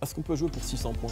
Est-ce qu'on peut jouer pour 600 points?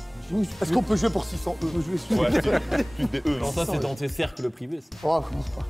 Est-ce qu'on peut jouer pour 600 E Je vais suivre. Ouais, c'est des E, non Non, ça c'est dans tes cercles privés. ça. Oh, commence pas.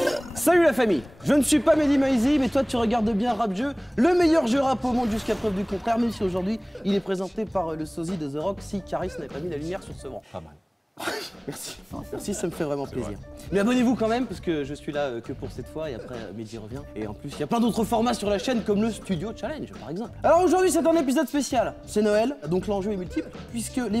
Salut la famille Je ne suis pas Mehdi Maizi, mais toi tu regardes bien Rap Jeu, le meilleur jeu rap au monde jusqu'à preuve du contraire, même si aujourd'hui il est présenté par euh, le sosie de The Rock, si Caris n'avait pas mis la lumière sur ce vent. Pas mal. Merci, merci, ça me fait vraiment plaisir. Mais abonnez-vous quand même, parce que je suis là euh, que pour cette fois, et après euh, Mehdi revient. Et en plus, il y a plein d'autres formats sur la chaîne, comme le Studio Challenge par exemple. Alors aujourd'hui c'est un épisode spécial, c'est Noël, donc l'enjeu est multiple, puisque les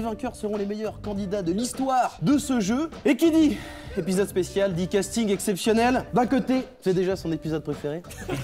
vainqueurs seront les meilleurs candidats de l'histoire de ce jeu. Et qui dit épisode spécial, dit casting exceptionnel. D'un côté, c'est déjà son épisode préféré.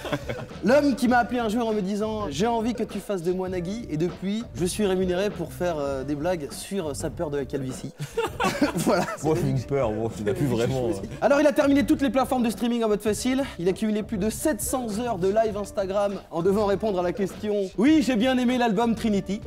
L'homme qui m'a appelé un jour en me disant J'ai envie que tu fasses de moi Nagui, et depuis, je suis rémunéré pour faire euh, des blagues sur euh, sa peur de la calvitie. voilà. Moi, j'ai une peur, bon, il n'a plus vraiment. euh, alors il a terminé toutes les plateformes de streaming en mode facile, il a cumulé plus de 700 heures de live Instagram en devant répondre à la question « Oui, j'ai bien aimé l'album Trinity ».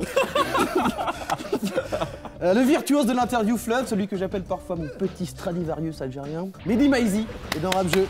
Euh, le virtuose de l'interview fleuve, celui que j'appelle parfois mon petit Stradivarius algérien, Mehdi Maizi, est dans Rap Jeu.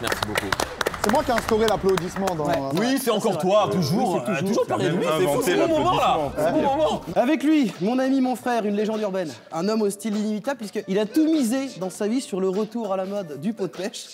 Merci beaucoup. C'est moi qui ai instauré l'applaudissement dans. Oui, c'est encore toi, toujours. Toujours c'est fou, c'est mon moment là. Moment. Avec lui, mon ami, mon frère, une légende urbaine. Un homme au style inimitable, puisqu'il a tout misé dans sa vie sur le retour à la mode du pot de pêche.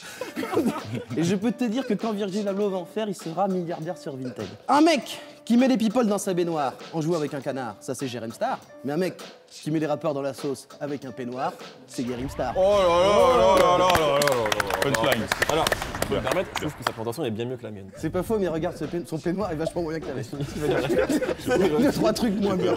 Et je peux te dire que quand Virgil Abloh va en faire, il sera milliardaire sur Vinted. Un mec qui met des people dans sa baignoire en jouant avec un canard, ça c'est Jérém Star. Mais un mec qui met des rappeurs dans la sauce avec un peignoir, c'est Jérém Star. Oh là là là là là là là Punchline. Alors, je peux me permettre, je trouve que sa présentation est bien mieux que la mienne. C'est pas faux, mais regarde, son peignoir est vachement moins bien que la mienne. Deux, trois trucs moins bien.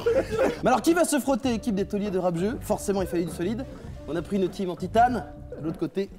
Mais alors, qui va se frotter équipe des tauliers de rap jeu? Forcément, il fallait du solide. On a pris une team en titane. De l'autre côté,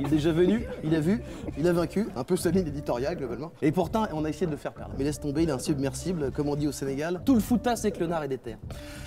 il est déjà venu, il a vu, il a vaincu. Un peu solide éditorial, globalement. Et pourtant, on a essayé de le faire perdre. Mais laisse tomber, il est insubmersible, comme on dit au Sénégal. Tout le fouta, c'est que le nard est déter.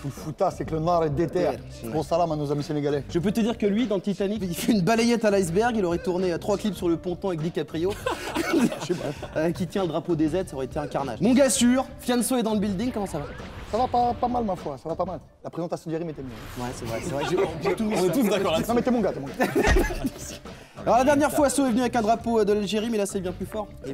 Tout le fouta, c'est que le noir est déter. Bon salam à nos amis sénégalais. Je peux te dire que lui, dans le Titanic, il fait une balayette à l'iceberg, il aurait tourné euh, trois clips sur le ponton avec DiCaprio. Je sais pas. Euh, qui tient le drapeau des Z, ça aurait été un carnage. Mon gars sûr, Fianso est dans le building, comment ça va? Ça va pas, pas mal, ma foi, ça va pas mal. La présentation d'Yerim était mieux. Ouais, c'est vrai, c'est vrai. On est tous d'accord là-dessus. Non, mais t'es mon gars, t'es mon gars. Alors la dernière fois, So est venu avec un drapeau euh, de l'Algérie, mais là c'est bien plus fort. Il est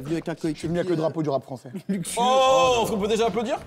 venu avec un Je suis coéquipier. venu avec le drapeau du rap français. luxueux. Oh, est-ce qu'on peut déjà applaudir?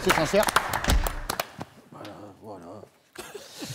C'est sincère.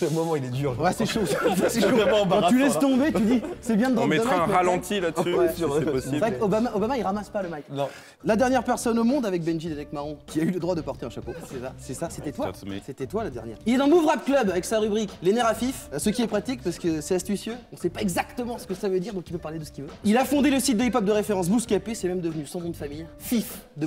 Le moment, il est dur. Ouais, c'est chaud. c'est chaud. vraiment Quand tu laisses tomber, tu dis, c'est bien de On mettra un ralenti là-dessus, Ouais, si c'est C'est possible. vrai qu'Obama, Obama, il ramasse pas le mic. Non. La dernière personne au monde avec Benji Dedek Marron qui a eu le droit de porter un chapeau. C'est ça, c'est ça, c'était toi. C'était toi la dernière. Il est dans Move Rap Club avec sa rubrique Les nerfs à fif, ce qui est pratique parce que c'est astucieux. On sait pas exactement ce que ça veut dire donc il peut parler de ce qu'il veut. Il a fondé le site de hip-hop de référence Bouscapé, c'est même devenu son nom de famille. Fif de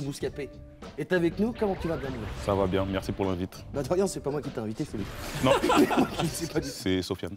Bouscapé. Est avec nous, comment tu vas bien Ça va bien, merci pour l'invite. Bah de rien, c'est pas moi qui t'ai invité, c'est lui. Non, Je sais pas du tout. c'est Sofiane.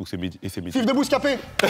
Ou c'est Mehdi. Et c'est Mehdi. Fif de Bouscapé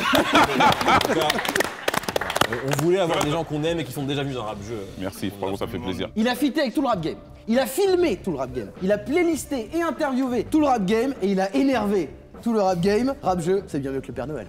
On voulait avoir des gens qu'on aime et qui sont déjà venus dans un rap jeu. Merci, franchement, ça fait plaisir. Il a fité avec tout le rap game. Il a filmé tout le rap game. Il a playlisté et interviewé tout le rap game et il a énervé tout le rap game. Rap jeu, c'est bien mieux que le Père Noël.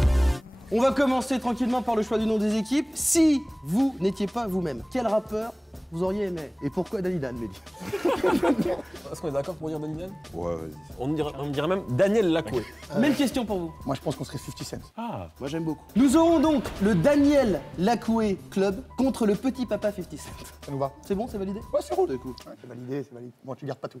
On va commencer tranquillement par le choix du nom des équipes. Si vous n'étiez pas vous-même, quel rappeur vous auriez aimé Et pourquoi Danny Dan, Mehdi Est-ce qu'on est d'accord pour dire Daniel Ouais, vas-y. on, dirait, on dirait même Daniel Lacoué. Même question pour vous. Moi, je pense qu'on serait 50 Cent. Ah, Moi j'aime beaucoup. Nous aurons donc le Daniel Lacoué Club contre le petit papa 50 Cent. Ça nous va C'est bon, c'est validé Ouais, c'est roule. Ouais, c'est validé, c'est validé. Bon, tu gardes pas tout.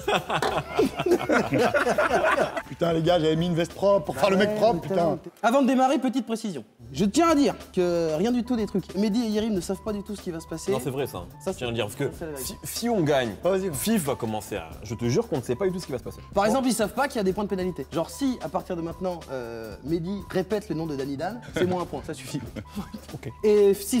putain, les gars, j'avais mis une veste propre pour faire le mec propre, putain. Avant de démarrer, petite précision. Je tiens à dire que rien du tout des trucs. Mehdi et Yerim ne savent pas du tout ce qui va se passer. Non, c'est vrai ça. Ça, je tiens à le dire parce que si, si on gagne, Vas-y. FIF va commencer à. Je te jure qu'on ne sait pas du tout ce qui va se passer. Par exemple, ils savent pas qu'il y a des points de pénalité. Genre, si à partir de maintenant, euh, Mehdi répète le nom de Danny Dan, c'est moins un point, ça suffit. Ok. Et si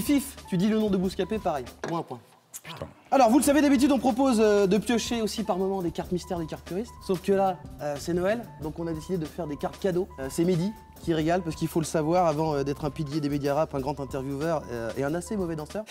Fif, tu dis le nom de Bouscapé, pareil, moins un point. putain. Alors, vous le savez, d'habitude, on propose euh, de piocher aussi par moment des cartes mystères, des cartes puristes. Sauf que là, euh, c'est Noël, donc on a décidé de faire des cartes cadeaux. Euh, c'est Mehdi qui régale, parce qu'il faut le savoir, avant d'être un pilier des médias rap, un grand intervieweur et un assez mauvais danseur.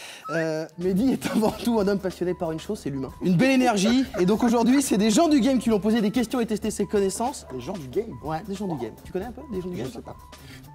Mehdi est avant tout un homme passionné par une chose, c'est l'humain. Une belle énergie. Et donc aujourd'hui, c'est des gens du game qui lui ont posé des questions et testé ses connaissances. Les gens du game. Ouais, des gens du game. Tu connais un peu des gens du game Je sais pas.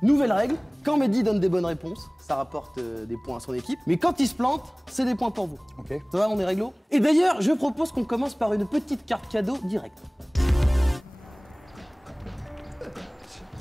Nouvelle règle, quand Mehdi donne des bonnes réponses, ça rapporte des points à son équipe. Mais quand il se plante, c'est des points pour vous. Ok. Ça va, on est réglo Et d'ailleurs, je propose qu'on commence par une petite carte cadeau directe.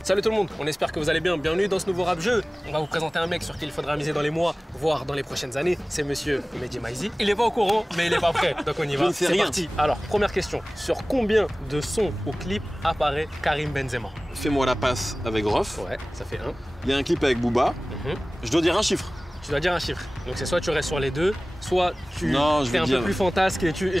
Salut tout le monde, on espère que vous allez bien. Bienvenue dans ce nouveau rap jeu. On va vous présenter un mec sur qui il faudra miser dans les mois, voire dans les prochaines années. C'est monsieur Mehdi Maizi. Il est pas au courant, mais il est pas prêt. Donc on y va. C'est parti. Alors, première question. Sur combien de sons ou clips apparaît Karim Benzema? Fais-moi la passe avec Rof. Ouais, ça fait un. Il y a un clip avec Booba. Mhm. Je dois dire un chiffre. Tu dois dire un chiffre. Donc c'est soit tu restes sur les deux, soit tu Non, je fais vais un dire- peu plus fantasque et tu, et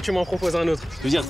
tu m'en proposes un autre. Je veux dire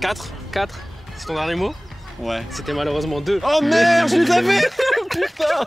4 4, c'est ton dernier mot Ouais. C'était malheureusement 2. Oh merde, je les avais Putain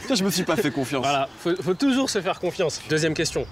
Putain, je me suis pas fait confiance. Voilà, faut, faut toujours se faire confiance. Deuxième question.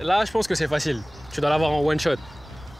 Là, je pense que c'est facile. Tu dois l'avoir en one shot.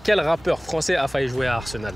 Quel rappeur français a failli jouer à Arsenal?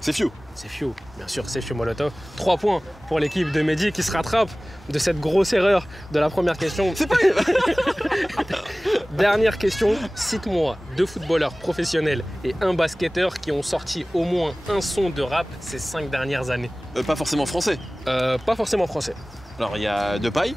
C'est Few. C'est Fio, bien sûr, c'est Fio Molotov. Trois points pour l'équipe de Mehdi qui se rattrape de cette grosse erreur de la première question. C'est pas Dernière question, cite-moi deux footballeurs professionnels et un basketteur qui ont sorti au moins un son de rap ces cinq dernières années. Euh, pas forcément français. Euh, pas forcément français. Alors il y a Depay.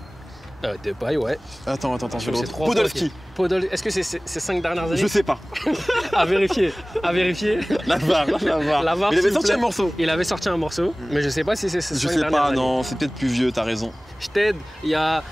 Euh, Depay, ouais. Attends, attends, attends, je trois Podolski. Podol- Est-ce que c'est ces cinq dernières années? Je sais pas. À vérifier, à vérifier. La la Il avait sorti un morceau. Il avait sorti un morceau, mais je sais pas si c'est ces Je cinq sais dernières pas, années. non, c'est peut-être plus vieux, t'as raison. Je t'aide, il y a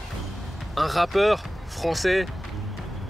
un rappeur français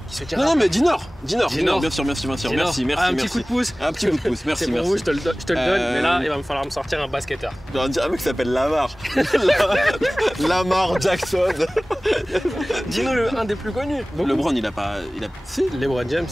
qui se tire Non, non, mais Dinor Dinor, Dinor. Bien sûr, merci, bien sûr, merci, merci, un merci. petit coup de pouce. Un petit coup de pouce, merci, C'est pour merci. vous, je te le, donne, Euh, mais là, il va me falloir me sortir un basketteur. Un mec qui s'appelle Lamar. La- Lamar Jackson. Dis-nous le un des plus connus. LeBron, il a pas. Il a. Si. LeBron James.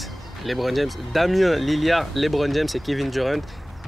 LeBron James. Damien Lillard, LeBron James et Kevin Durant.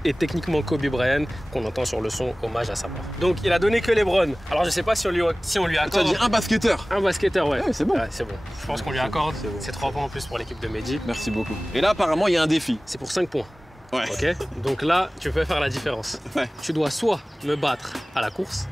Et techniquement Kobe Bryant, qu'on entend sur le son hommage à sa mort. Donc il a donné que LeBron. Alors je sais pas si on lui, si on lui Tu as accorde dit un basketteur. un basketteur, ouais. Ouais, c'est bon. Ouais, c'est bon. Je pense qu'on lui accorde. C'est 3 points en plus pour l'équipe de Mehdi. Merci beaucoup. Et là, apparemment, il y a un défi. C'est pour 5 points. Ouais. Ok Donc là, tu peux faire la différence. Ouais. Tu dois soit me battre à la course,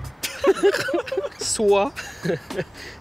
soit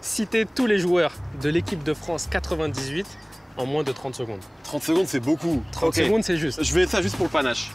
citer tous les joueurs de l'équipe de France 98 en moins de 30 secondes. 30 secondes, c'est beaucoup. 30 Ok. secondes, c'est juste. Je vais ça juste pour le panache.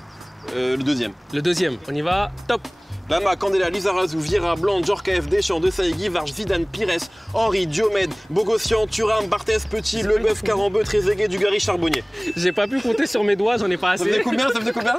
Euh, le deuxième. Le deuxième, on y va, top. Lama, Candela, Lizarazu, Vira, Blanc, Jorka FD, Champ de Saïgui, Varge, Zidane, Pires, Henri, Diomède, Bogossian, Thuram, Barthès, Petit, Leboeuf, Carambeu, Trezeguet, Dugarry, Charbonnier. J'ai pas pu compter sur mes doigts, j'en ai pas Ça faisait assez. combien Ça faisait combien?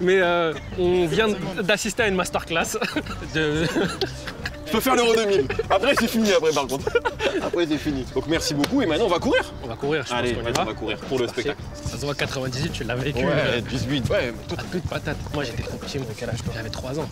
Mais euh, on vient d'assister à une masterclass de... Je peux faire l'Euro 2000. Après, c'est fini, après, par contre. Après, c'est fini. Donc, merci beaucoup. Et maintenant, on va courir. On va courir, je Allez, pense qu'on y vas-y, va. on va courir pour le Parfait. spectacle. Ça se voit 98, tu l'as vécu. euh, 18. Ouais, à toute patate. Moi j'étais trop petit, moi, quel âge J'avais 3 ans.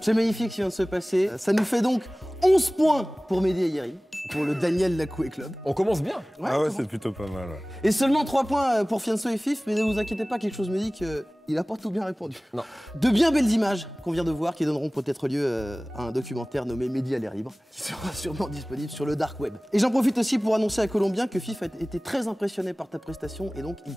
C'est magnifique ce qui vient de se passer. Ça nous fait donc 11 points pour Mehdi et Yerim, pour le Daniel Lacoué Club. On commence bien. Ah ouais, c'est plutôt pas mal. ouais. Et seulement 3 points euh, pour Fianso et Fif, mais ne vous inquiétez pas, quelque chose me dit qu'il n'a pas tout bien répondu. Non. De bien belles images qu'on vient de voir qui donneront peut-être lieu euh, à un documentaire nommé Mehdi à l'air libre, qui sera sûrement disponible sur le dark web. Et j'en profite aussi pour annoncer à Colombien que Fif a été très impressionné par ta prestation et donc il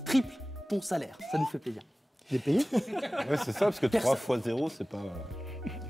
triple ton salaire. Ça nous fait plaisir. Des payé Ouais, c'est ça, parce que 3 fois 0, c'est pas.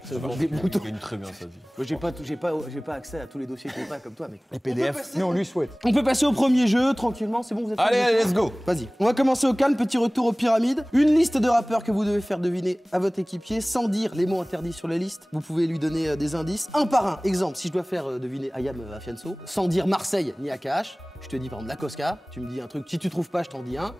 Ça vend des moutons. gagne très bien sa vie. Moi, J'ai pas, tout- j'ai pas, j'ai pas accès à tous les dossiers qu'on pas comme toi, mec. Les PDF. Mais on lui souhaite. On peut passer au premier jeu tranquillement, c'est bon, vous êtes Allez, prêts allez, let's go. Vas-y. On va commencer au calme, petit retour aux pyramides. Une liste de rappeurs que vous devez faire deviner à votre équipier sans dire les mots interdits sur la liste. Vous pouvez lui donner euh, des indices, un par un. Exemple, si je dois faire euh, deviner Ayam euh, Afianso, sans dire Marseille ni AKH, je te dis par exemple la Cosca, tu me dis un truc, si tu trouves pas, je t'en dis un.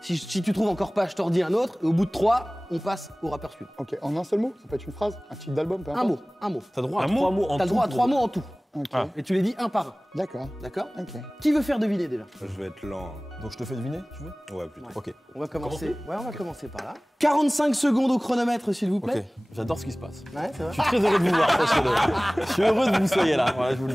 Si, si tu trouves encore pas, je t'en dis un autre. Et au bout de trois, on passe au rappeur suivant. Ok, en un seul mot Ça peut être une phrase Un titre d'album peu Un importe. mot, un mot. T'as droit à Un trois mot mots en T'as le droit à trois mots en tout. Ok, Et tu les dis un par un. d'accord. D'accord Ok. Qui veut faire deviner déjà Je vais être lent. Donc je te fais deviner, tu veux Ouais, plutôt. Ok. On va commencer. Ouais, on va commencer par là. 45 secondes au chronomètre, s'il vous Ok. plaît. J'adore ce qui se passe. Ouais, c'est vrai. Je suis très heureux de vous voir. Je suis heureux de vous soyez là, voilà, je vous le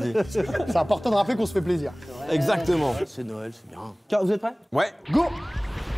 dis. C'est important de rappeler qu'on se fait plaisir. Exactement. C'est Noël, c'est bien. Car- Vous êtes prêts? Ouais. Go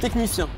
Technicien.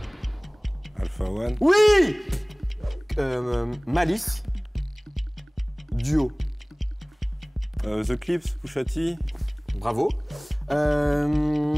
Alpha One. Oui euh, Malice. Duo. Euh, The Clips, Pushati. Bravo. Euh,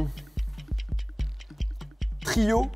trio.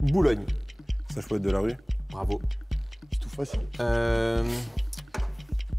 Boulogne. Sage Poète de la rue. Bravo. C'est tout facile. Euh,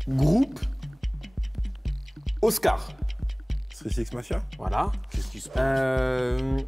groupe. Oscar. Three Six Mafia. Voilà. Euh,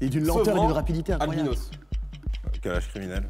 Et d'une lenteur et d'une rapidité incroyable. Albinos. Calage criminel?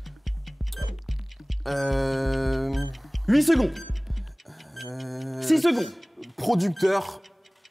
Euh, 8 secondes. 6 secondes. Producteur,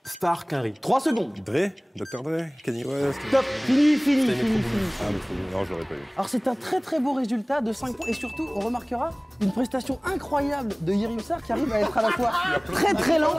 star Quinry. 3 secondes. Dre, Dr Dre, Kanye West. Top, fini, fini, fini, fini. Ah, mais. Non, je l'aurais pas eu. Alors c'est un très très beau résultat de 5 points et surtout on remarquera une prestation incroyable de Yerim Sar qui arrive à être à la fois très très lent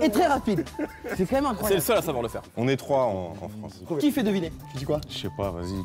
et très rapide. C'est quand même incroyable. C'est le seul à savoir le faire. On est trois en, France. Qui fait deviner Tu dis quoi Je sais pas, vas-y.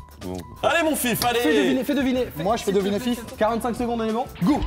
Allez mon fif, allez Fais deviner, fais deviner. Moi je fais deviner fif. 45 secondes, on est bon. Go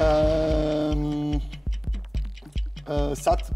euh... Euh, SAT.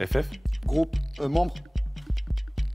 FF. Groupe. Euh, membre.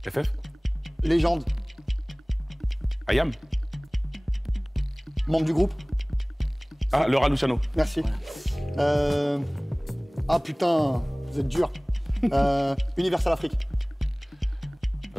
FF. Légende. Ayam. Membre du groupe. Ah, Laura Luciano. Merci. Euh, Ah putain, vous êtes dur. Euh, Universal Afrique.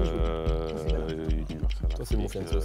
Euh, Universal Toi, c'est mon euh,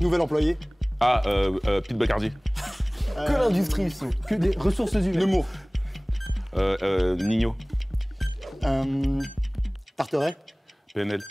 Nouvel employé. Ah, euh, euh Pete Bacardi. Euh, que l'industrie, que des ressources humaines. L'humour. Euh, euh, Nino. Euh, Tarteret. PNL.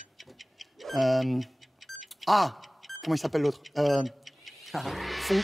Euh, ah Comment il s'appelle l'autre? Euh, Fini.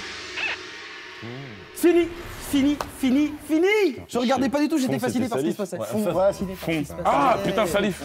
Fini Fini, fini, fini Je regardais pas du tout, j'étais fasciné par ce qui se passait. Fasciné par ce qui se. Ah putain, Salif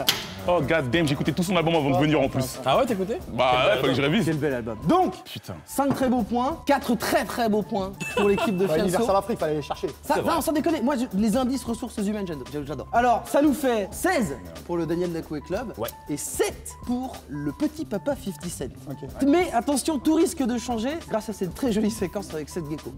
Oh, god damn, j'écoutais tout son album avant de venir en plus. Ah ouais, t'écoutais Bah ouais, faut que je révise. Quel bel album. Donc, Putain. 5 très beaux points, 4 très très beaux points pour l'équipe de Fianso. Bah, Afrique, fallait les chercher. Ça, non, sans déconner, moi, les indices ressources humaines, j'adore. Alors, ça nous fait 16 pour le Daniel Nakoué Club Ouais. et 7 pour le petit papa 50 Cent. Mais attention, tout risque de changer grâce à cette très jolie séquence avec Seth Gecko.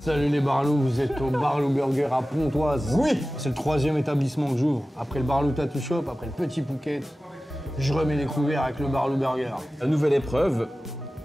Salut les Barlou, vous êtes au Barlou Burger à Pontoise. Oui C'est le troisième établissement que j'ouvre. Après le Barlou Tattoo Shop, après le Petit Pouquet, je remets les couverts avec le Barlou Burger. La nouvelle épreuve,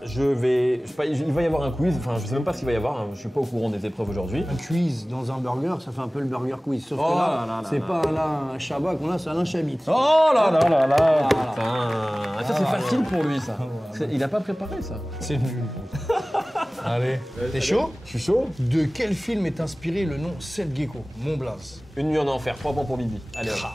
je vais. Il va y avoir un quiz, enfin je sais même pas s'il va y avoir, hein. je suis pas au courant des épreuves aujourd'hui. Un quiz dans un burger, ça fait un peu le burger quiz. Sauf oh que là, c'est pas là, un Shabbat qu'on a, c'est un Chabit. Oh là là là là Putain ah, Ça c'est ah. facile pour lui ça. Ah, il a pas préparé ça. C'est nul. Allez. Euh, T'es chaud Je suis chaud. De quel film est inspiré le nom Seth Gecko? Mon blaze. Une nuit en enfer, Trois points pour Bibi. Allez. Ah.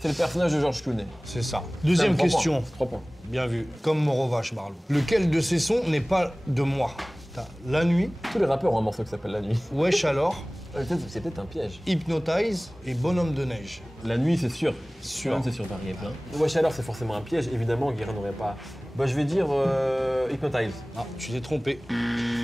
C'est le personnage de George Clooney. C'est ça. Deuxième question. Trois points. Bien vu. Comme Morovache, Barlow. Lequel de ces sons n'est pas de moi? T'as La nuit. Tous les rappeurs ont un morceau qui s'appelle La nuit. Wesh alors? Euh, c'est peut-être un piège. Hypnotize et Bonhomme de Neige. La nuit, c'est sûr. Sûr. C'est sûr, Paris est plein. Ah. Wesh, alors, c'est forcément un piège. Évidemment, Guérin n'aurait pas. Bah, je vais dire euh, Hypnotize. Ah, tu t'es trompé.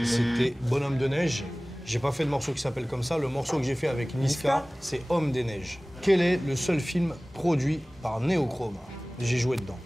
C'était Bonhomme de Neige. J'ai pas fait de morceau qui s'appelle comme ça. Le morceau que j'ai fait avec Niska, c'est Homme des Neiges. Quel est le seul film produit par Neochrome J'ai joué dedans.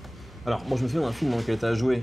Alors, moi, je me souviens d'un film hein, dans lequel tu as joué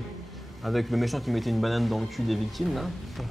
avec le méchant qui mettait une banane dans le cul des victimes, là.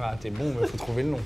Ah, t'es bon, mais faut trouver le nom.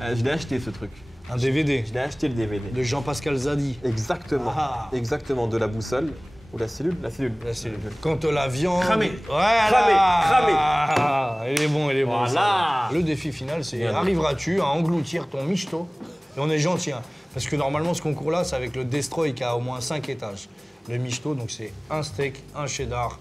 Euh, je l'ai acheté, ce truc. Un DVD Je l'ai acheté le DVD. De Jean-Pascal Zadi. Exactement. Ah. Exactement, de la boussole. Ou la cellule? La cellule. La cellule. Quand la viande. Cramé voilà. Cramé Cramé Elle est bon, elle est bonne. Voilà Le défi final, c'est arriveras-tu à engloutir ton michto Et on est gentil, hein, Parce que normalement, ce concours-là, c'est avec le Destroy qui a au moins 5 étages. Le michto, donc c'est un steak, un cheddar,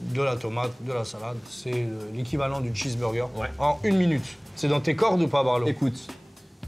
de la tomate, de la salade. C'est euh, l'équivalent du cheeseburger ouais. en une minute. C'est dans tes cordes ou pas, Barlow Écoute,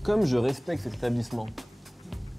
comme je respecte cet établissement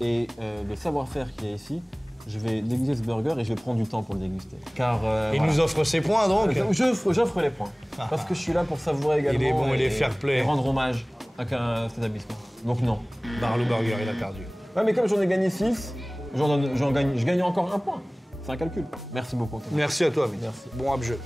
et euh, le savoir-faire qu'il y a ici, je vais déguster ce burger et je vais prendre du temps pour le déguster. Car, euh, Il nous offre ses points donc euh, J'offre les points. Ah. Parce que je suis là pour savourer également. est bon, il est et- fair play. Et rendre hommage à cet établissement. Donc non. Barlow Burger, il a perdu. Ouais, mais comme j'en ai gagné 6, j'en gagne, je gagne encore un point. C'est un calcul. Merci beaucoup. Merci à toi, mec. Merci. Bon abjeu.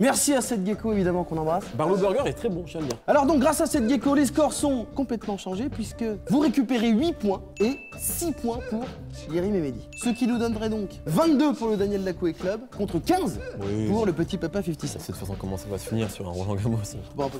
Merci à cette gecko, évidemment, qu'on embrasse. Barlow Burger est très bon, je tiens à. Alors donc, grâce à cette gecko, les scores sont complètement changés puisque vous récupérez 8 points et 6 points pour Yerim et Ce qui nous donnerait donc 22 pour le Daniel Lacoué Club contre 15 pour le petit papa 57. C'est de façon comment ça va se finir sur un Roland Gamos. Bon.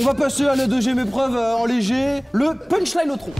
On va passer à la deuxième épreuve euh, en léger, le punchline au tronc.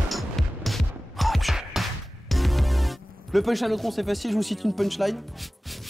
Ah, le punchline au tronc, c'est facile, je vous cite une punchline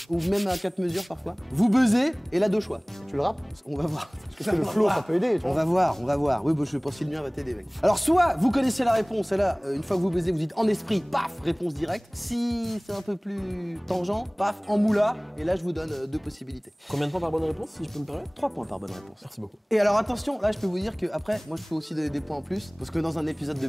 ou même à quatre mesures parfois. Vous buzzez, et là, deux choix. Tu le rappes On va voir. Parce que le flow, ça peut aider. On va voir, on va voir. Oui, bon, je pense que le mien va t'aider, mec. Alors, soit vous connaissez la réponse, et là, euh, une fois que vous buzzez, vous dites en esprit, paf, réponse directe. Si c'est un peu plus tangent, paf, en moula, et là, je vous donne euh, deux possibilités. Combien de points par bonne réponse, si je peux me permettre? Trois points par bonne réponse. Merci beaucoup. Et alors, attention, là, je peux vous dire que après, moi, je peux aussi donner des points en plus, parce que dans un épisode de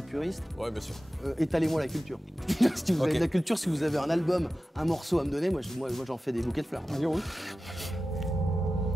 puriste, ouais, bien sûr. Euh, étalez-moi la culture. si vous avez de la culture, si vous avez un album, un morceau à me donner, moi j'en fais des bouquets de fleurs.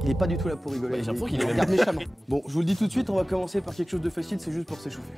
Il est pas du tout là pour rigoler. J'ai l'impression qu'il regarde méchamment. Bon, je vous le dis tout de suite, on va commencer par quelque chose de facile, c'est juste pour s'échauffer.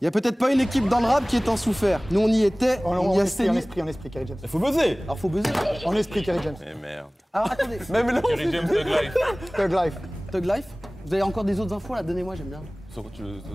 Il y a peut-être pas une équipe dans le rap qui est en souffert. Nous on y était, oh, on, y a esprit, en esprit, en esprit, Kerry James. Il faut buzzer Alors faut buzzer En esprit, Kerry James. Mais merde. Alors, attendez. Même là Kerry James Thug Life. Thug Life. Thug Life Vous avez encore des autres infos là? Donnez-moi, j'aime bien.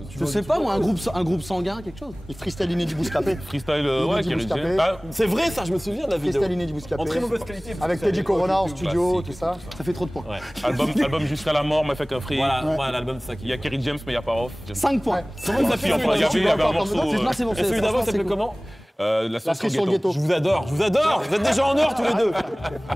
Je sais pas, moi, un groupe, un groupe sanguin, quelque chose? Il freestyle du Bouscapé. Euh, ouais, Kerry Bouscapé. James. Ah, C'est vrai ça, je me souviens de la vidéo. Freestyle Iné du Bouscapé. En très mauvaise qualité. Avec Teddy Corona en studio, tout ça. Ça fait trop de points. Ouais. album, album jusqu'à la mort, m'a fait qu'un free. Voilà, voilà l'album c'est ça qui Il y a Kerry James, mais il n'y a pas off. J'aime 5 points. Comment il s'appelle il y avait, un morceau. Euh, celui d'avant s'appelait comment? Euh, La cerise sur le ghetto. Je vous adore, je vous adore Vous êtes déjà en or tous les deux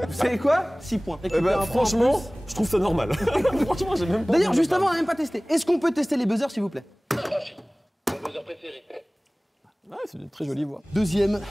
Vous savez quoi? 6 points. Eh ben, franchement, je trouve ça normal. franchement, j'ai même pas. D'ailleurs, juste avant, on n'a même pas testé. Est-ce qu'on peut tester les buzzers, s'il vous plaît? Ouais, c'est une très jolie voix. Deuxième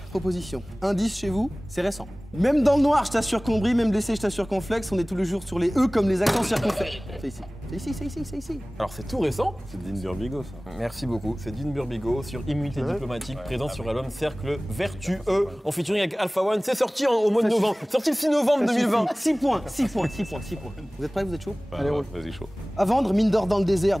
proposition. Indice chez vous, c'est récent. Même dans le noir, je t'assure qu'on brille, même blessé, je t'assure qu'on flex. On est tous les jours sur les E comme les accents circonflexes. C'est ici. C'est ici, c'est ici, c'est ici. Alors c'est tout récent. C'est Dean Burbigo, ça. Merci beaucoup. C'est Dean Burbigo sur Immunité diplomatique, présent sur l'album Cercle Vertueux en featuring avec Alpha One. C'est sorti en- au mois de novembre. Sorti le 6 novembre 2020. 6 points, 6 points, 6 points, 6 points. Vous êtes prêts, vous êtes chaud Ouais, Allez, ouais, roule. Vas-y, chaud. À vendre, mine d'or dans le désert,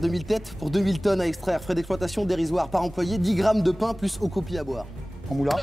2000 têtes pour 2000 tonnes à extraire, frais d'exploitation dérisoires par employé, 10 grammes de pain plus eau copie à boire. En moula.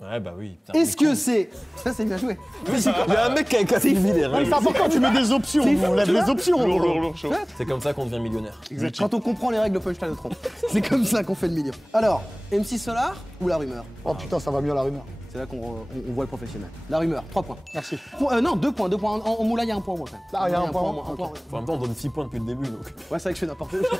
Ouais, bah oui. putain, Est-ce que c'est. Ça, c'est bien joué. Il y a un mec qui a cassé Ouais, règles. C'est important, tu mets des options. On lève les options. Lourd, lourd, lourd, chaud. C'est comme ça qu'on devient millionnaire. Quand on comprend les règles, le punchline le trompe. C'est comme ça qu'on fait le million. Alors, MC Solar ou la rumeur? Oh putain, ça va mieux la rumeur. C'est là qu'on on- on voit le professionnel. La rumeur, 3 points. Merci. Euh, non, 2 points, 2 points. En, en moula, il y a un point en moins quand même. Ah, il y a un point en moins, en même temps, on donne 6 points depuis le début, donc. Ouais, c'est vrai que je fais n'importe quoi.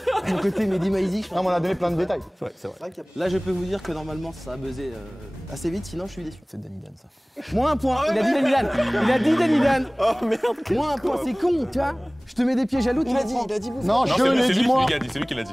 Mon côté Mehdi Maizi, je Non, mais on a donné plein de détails. Ouais, c'est vrai. Là, je peux vous dire que normalement, ça a buzzé euh, assez vite, sinon je suis déçu. C'est Danny Dan, ça. Moins un point. Il a dit Danny Dan. Il a dit Danny Dan. Oh merde. Moins un point, c'est con, tu vois. Je te mets des pieds jaloux, tu comprends. il a dit Non, Non, je c'est lui, l'ai c'est dit lui moi. qui l'a dit, c'est lui qui l'a dit.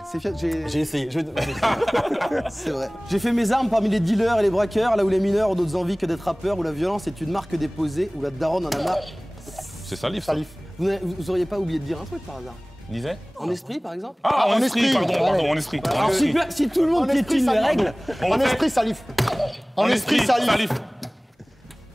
J'ai- essayé. je- C'est vrai. J'ai fait mes armes parmi les dealers et les braqueurs, là où les mineurs ont d'autres envies que d'être rappeurs, où la violence est une marque déposée, où la daronne en a marre. C'est salif, ça. Salif. Vous, n'avez- vous auriez pas oublié de dire un truc par hasard Lisez En esprit, par exemple Ah, en en esprit, esprit. pardon, pardon, en esprit. En Alors esprit. si tout le monde En piétine les règles, On En refait esprit, salif. En En esprit, salif. salif.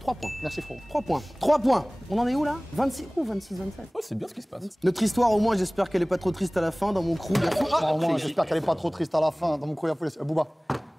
3 points. Merci, frérot. 3 points. 3 points. On en est où là? 26 ou 26, 27 Oh, c'est bien ce qui se passe. Notre histoire, au moins, j'espère qu'elle est pas trop triste à la fin. Dans mon crew, il y a fou- Ah, moi, j'espère qu'elle est pas trop triste à la fin. Dans mon courrier, il faut laisser. Euh, Booba.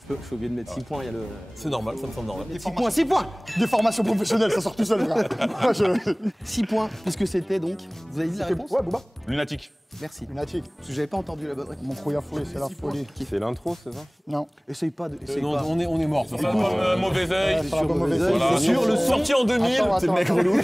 Je, suis obligé de mettre 6 points, il y a le. C'est normal, ça me semble normal. 6 points, 6 points Des formations professionnelles, ça sort tout seul, frère. Moi, je- 6 points, puisque c'était donc. Vous avez dit la réponse Ouais, Booba. Lunatique. Merci. Lunatique. Parce que j'avais pas entendu la bonne réponse. Mon courrier folie, c'est la folie. C'est l'intro, c'est ça? Non. Essaye pas de. Essaye Non, pas. on est, on est mort. sur ça. Album euh, Mauvais. C'est un peu mauvais oeils, Voilà. sûr, le son. Sorti en 2000, Attends, c'est le attends, mec relou.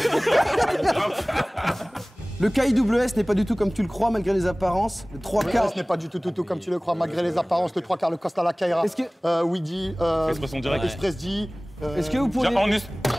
Le KIWS n'est pas du tout comme tu le crois, malgré les apparences. Le 3 quarts. Ce n'est pas du tout, tout, tout comme tu le crois, malgré les apparences. Le 3 quarts, le Costa La Caira. Est-ce que- Euh, Weedy. Euh, Expression directe. Express D. euh, Est-ce que vous pourriez. En, es-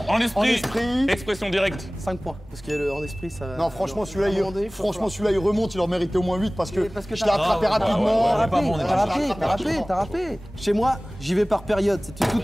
en esprit. En esprit. Expression directe. 5 points. Parce que le en esprit, ça. Non, franchement, celui-là, il, franchement, celui-là, il remonte, il en méritait au moins 8 parce que, parce que je t'as- l'ai attrapé Ah, ouais, rapidement. ouais, ouais, T'as on pas rappé, bon, on est t'as pas rappé, t'as rappé, t'as rappé. Chez moi, j'y vais par période. C'était tout.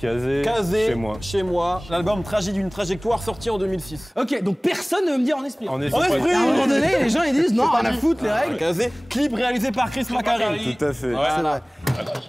Casé, Casé, chez moi. chez moi. L'album Trajet d'une trajectoire sorti en 2006. Ok, donc personne ne veut me dire en esprit. En En esprit. À un moment donné, les gens ils disent non, rien à foutre les règles. Casé, clip réalisé par Chris Macari. Tout à fait. C'est vrai.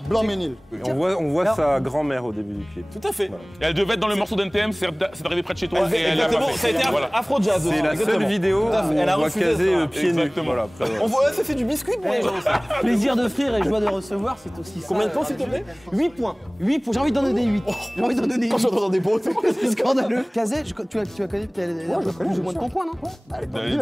Blanc-Ménil. On voit, on sa grand-mère au début du clip. Tout à fait. Et elle devait être dans le morceau d'NTM, c'est d'arriver près de chez toi et elle l'a pas Exactement, fait. ça a été Voilà. Afro Jazz. C'est la seule vidéo où on Elle a voit refusé Casé ça. euh, pieds nus. Voilà. On voit, ça fait du biscuit pour les gens. ça. Plaisir d'offrir et joie de recevoir, c'est aussi ça. Combien de points, s'il te plaît? 8 points. 8 points. J'ai envie d'en donner 8. J'ai envie d'en donner 8. Quand j'entends dans des pots. C'est scandaleux. Kazé, tu elle peu plus ou moins de ton coin, non? Elle est pas Elle ville,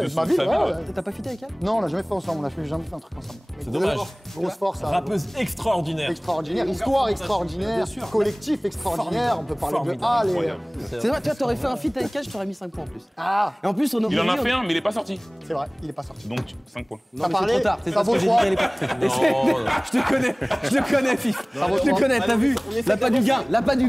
est elle ma. T'as pas fité avec elle? Non, on l'a jamais fait ensemble, on n'a jamais fait un truc ensemble. C'est dommage. Grosse force, hein. Rappeuse extraordinaire. extraordinaire, histoire extraordinaire, collectif extraordinaire, on peut parler de Hall. C'est vrai, tu vois, t'aurais fait un feat avec je t'aurais mis 5 points en plus. Ah, Et en plus, on Il en a fait un, mais il est pas sorti. c'est vrai, il est pas sorti. Donc 5 points. Non, parlé, trop tard. C'est que j'ai pas. Je te connais, je le connais, Fif. Je te connais, t'as vu Là, pas du gain, là, pas du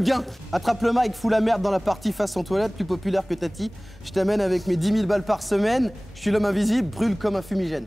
gain. Attrape le mic, fous la merde dans la partie face en toilette, plus populaire que Tati. Je t'amène avec mes 10 000 balles par semaine. Je suis l'homme invisible, brûle comme un fumigène.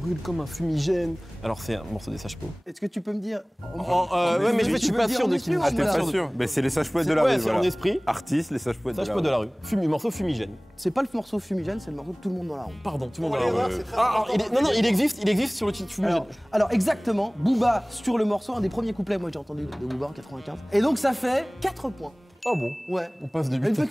Brûle comme un fumigène. Alors, c'est un morceau des sages-peaux. Est-ce que tu peux me dire En, euh, ouais, mais je suis pas sûr de qui Ah, t'es pas sûr Ben, C'est les sages-poètes de la Ouais, rue, c'est en voilà. esprit. Artistes, les sages-poètes de Sage la poète de rue. la rue. Fumi, morceau fumigène. C'est pas le morceau fumigène, c'est le morceau de tout le monde dans la ronde. Pardon, tout le monde dans la rue. Ah, alors, il est- non, non, il existe, il existe sur le titre fumigène. Alors, alors, exactement, Booba sur le morceau, un des premiers couplets, moi j'ai entendu de Booba en 95. Et donc ça fait 4 points. Ah bon Ouais. On passe de 8 Une à petite,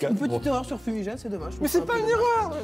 4. une petite erreur sur Fumigène, c'est dommage. Mais c'est pas une erreur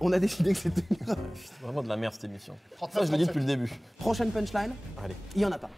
On a décidé que c'était une erreur. C'est vraiment de la merde cette émission. Ça, je le dis depuis le début. Prochaine punchline Allez. Il y en a pas.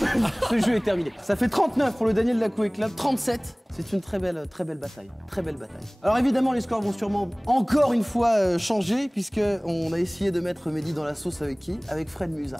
Ce jeu est terminé. Ça fait 39 pour le Daniel Lacoué Club, 37. C'est une très belle, très belle bataille. Très belle bataille. Alors évidemment, les scores vont sûrement encore une fois euh, changer, puisque on a essayé de mettre Mehdi dans la sauce avec qui? Avec Fred Musa.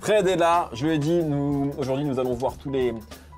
Fred est là, je lui ai dit, nous, aujourd'hui nous allons voir tous les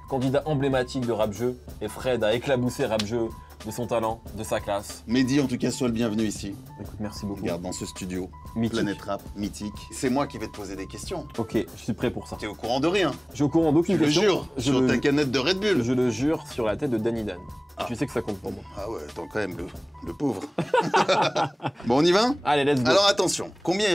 candidats emblématiques de rap jeu. Et Fred a éclaboussé rap jeu de son talent, de sa classe. Mehdi, en tout cas, sois le bienvenu ici. Écoute, merci beaucoup. Regarde, dans ce studio, Mythique. Planète Rap, mythique. C'est moi qui vais te poser des questions. Ok, je suis prêt pour ça. T'es au courant de rien. Je suis au courant d'aucune Je le question. jure, Je sur le- ta canette de Red Bull. Je le jure sur la tête de Danny Dan. Ah. Tu sais que ça compte pour moi. Ah ouais, attends quand même, le, le pauvre. bon, on y va? Allez, let's go. Alors attention, combien y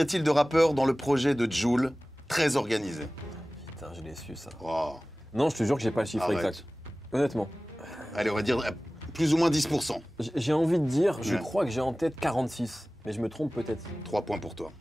a-t-il de rappeurs dans le projet de Joule très organisé? Putain, je l'ai su ça. Oh. Non, je te jure que j'ai pas le chiffre Arrête. exact. Honnêtement. Allez, on va dire euh, plus ou moins 10%. J- J'ai envie de dire, je Ouais. crois que j'ai en tête 46. Mais je me trompe peut-être. 3 points pour toi.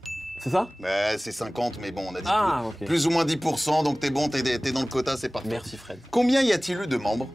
C'est ça? Ouais, c'est 50, mais bon, on a dit Ah, plus, ok. plus ou moins 10%, donc t'es bon, t'es t'es dans le quota, c'est parfait. Merci Fred. Combien y a-t-il eu de membres,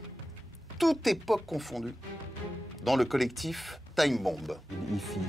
toute époque confondue, dans le collectif Time Bomb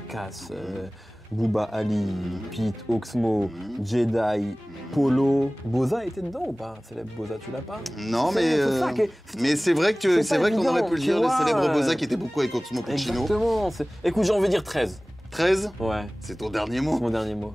Cass, euh, Booba Ali, Pete, Oxmo, Jedi, Polo. Boza était dedans ou pas? Célèbre Boza, tu l'as pas? Non, C'est- mais c'est euh, ça mais c'est vrai que c'est c'est vrai qu'on aurait pu le dire, le célèbre euh, Boza qui était beaucoup avec Oxmo Puccino. Exactement. c'est- Écoute, j'ai envie de dire 13. 13, Ouais, c'est ton dernier c'est mot. mon dernier mot.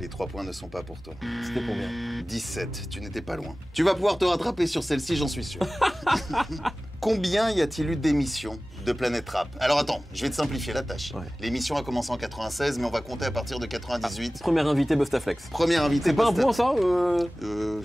Les 3 points ne sont pas pour toi. C'était combien? 17, tu n'étais pas loin. Tu vas pouvoir te rattraper sur celle-ci, j'en suis sûr. Combien y a-t-il eu d'émissions de Planète Rap Alors attends, je vais te simplifier la tâche. Ouais. L'émission a commencé en 96, mais on va compter à partir de 98. Premier invité Bustaflex. Premier invité. C'est pas un point ça euh Euh,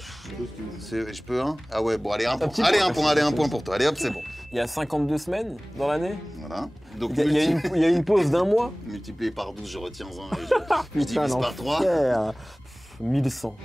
je peux un? Ah ouais, bon, allez, un point. Allez, point. un point, allez, un point pour toi. Allez, hop, c'est bon. Il y a 52 semaines dans l'année Voilà. Donc, il y, a, il y a multi- une, il y a une pause d'un mois multiplié par 12, je retiens un. et je, je divise par 3. l'enfer. Pff, 1100.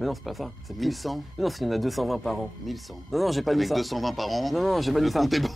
Mais non, c'est pas ça. C'est plus. 1100 Mais non, qu'il y en a 220 par an. 1100. Non, non, j'ai pas dit Avec ça. 220 par an. Non, non, j'ai pas dit ça. est bon.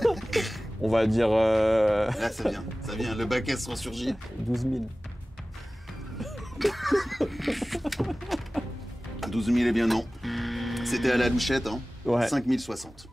On va dire euh, Là, ça vient. Ça vient. Le bac S ressurgit. 12 000. 12 000, eh bien non. C'était à la louchette, hein. Ouais. 5060.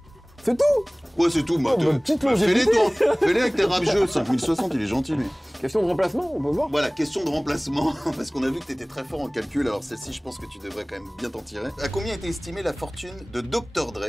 C'est tout Ouais, c'est tout, bah, Oh, te- bah, petite bah, Fais-les, longévité. toi Fais-les avec tes rap jeux. 5060, il est gentil, lui. Question de remplacement, on peut voir Voilà, question de remplacement, parce qu'on a vu que tu étais très fort en calcul, alors celle-ci, je pense que tu devrais quand même bien t'en tirer. À combien était estimée la fortune de Dr. Dre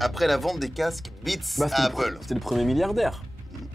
après la vente des casques Beats Bah, à c'était le, Apple? c'était le premier milliardaire.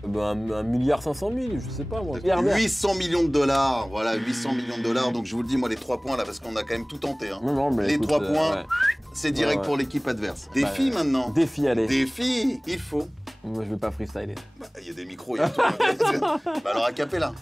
Bah, un, un milliard 500 000, je sais pas moi. Milliardaire. 800 millions de dollars, voilà, 800 millions de dollars, donc je vous le dis, moi, les trois points là, parce qu'on a quand même tout tenté. hein. Non, non, mais Les trois euh, points. ouais. C'est direct Ouais, ouais. pour l'équipe adverse. Bah, Défi maintenant. Défi, allez. Défi, il faut. Moi, je vais pas freestyler. Bah, Il y a des micros, il y a tout. bah alors à capella.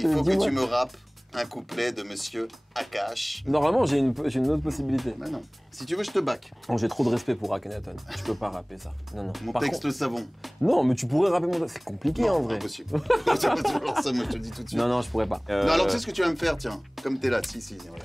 Il faut que tu me rappes un couplet de Monsieur Akash. Normalement, j'ai une, j'ai une autre possibilité. Bah non. Si tu veux, je te back. Oh, j'ai trop de respect pour Akhenaton. Je peux pas rapper ça. Non, non. Mon Par texte contre- savon. Non, mais tu pourrais rapper mon texte. C'est compliqué Non, en vrai. impossible. C'est pas toujours ça, moi je te le dis tout de suite. Non, non, je pourrais pas. Non, Euh, alors tu sais ce que tu vas me faire, tiens, comme t'es là, si, si, regarde.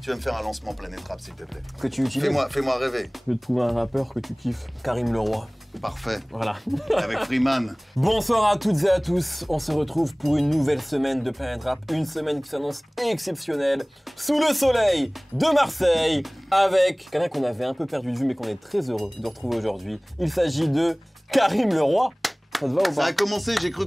Tu vas me faire un lancement Planète Rap, s'il te plaît. que tu utilises. Fais-moi fais rêver. Je vais te trouver un rappeur que tu kiffes. Karim Leroy. Parfait. Voilà. Avec Freeman. Bonsoir à toutes et à tous. On se retrouve pour une nouvelle semaine de Planet Rap. Une semaine qui s'annonce exceptionnelle. Sous le soleil de Marseille. Avec quelqu'un qu'on avait un peu perdu de vue mais qu'on est très heureux de retrouver aujourd'hui. Il s'agit de Karim Leroy. Ça te va ou Ça pas a commencé, j'ai cru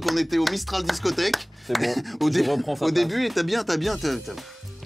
qu'on était au Mistral Discothèque. C'est bon. Au, Je dé- reprends ça. au début, et t'as bien, t'as bien. t'as- t'as-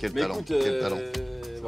Quel Mais talent, écoute, quel euh, talent.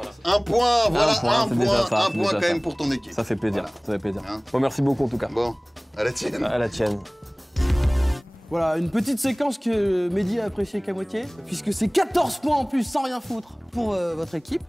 Voilà. Un point, voilà, point, un point, ça, un point quand ça. même pour ton équipe. Ça fait plaisir. Voilà. Ça fait plaisir. Hein bon, merci beaucoup en tout cas. Bon, à la tienne. À la tienne. Voilà, une petite séquence que Mehdi a appréciée qu'à moitié, puisque c'est 14 points en plus sans rien foutre pour euh, votre équipe.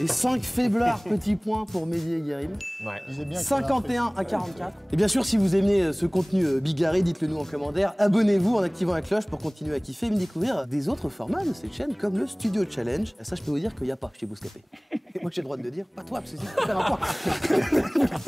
Et 5 faiblards petits points pour Mehdi et Guérim. Ouais. Disais bien qu'il y en a un 51 à 44. Et bien sûr, si vous aimez euh, ce contenu euh, bigarré, dites-le nous en commentaire. Abonnez-vous en activant la cloche pour continuer à kiffer et me découvrir des autres formats de cette chaîne comme le Studio Challenge. Ça, je peux vous dire qu'il n'y a pas chez Bouscapé. Et moi, j'ai le droit de le dire, pas toi, parce que c'est faire un point.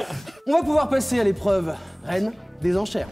On va pouvoir passer à l'épreuve reine des enchères.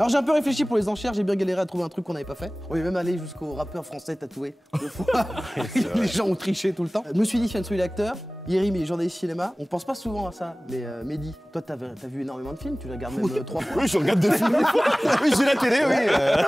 Alors j'ai un peu réfléchi pour les enchères, j'ai bien galéré à trouver un truc qu'on n'avait pas fait. On est même allé jusqu'au rappeur français tatoué deux fois. les gens ont triché tout le temps. Je me suis dit, Fianso l'acteur, Yerim est journaliste cinéma. On pense pas souvent à ça, mais euh, Mehdi, toi t'as as vu énormément de films, tu regardes même euh, trois fois. Oui, je regarde des films. oui, j'ai la télé, oui. Euh,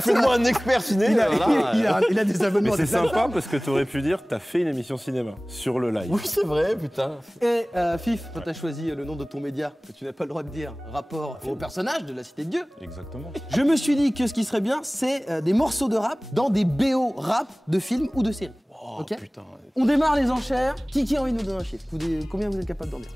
Fais-moi un expert ciné. Il a, voilà. il a- il a des abonnements. Mais c'est sympa parce que t'aurais pu dire t'as fait une émission cinéma sur le live. Oui, c'est vrai, putain. Et euh, Fif, toi t'as choisi le nom de ton média que tu n'as pas le droit de dire, rapport au personnage de la Cité de Dieu. Exactement. Je me suis dit que ce qui serait bien, c'est euh, des morceaux de rap dans des BO rap de films ou de séries. Ok Putain. On démarre les enchères. Qui, qui a envie de nous donner un chiffre Vous Combien vous êtes capable d'en dire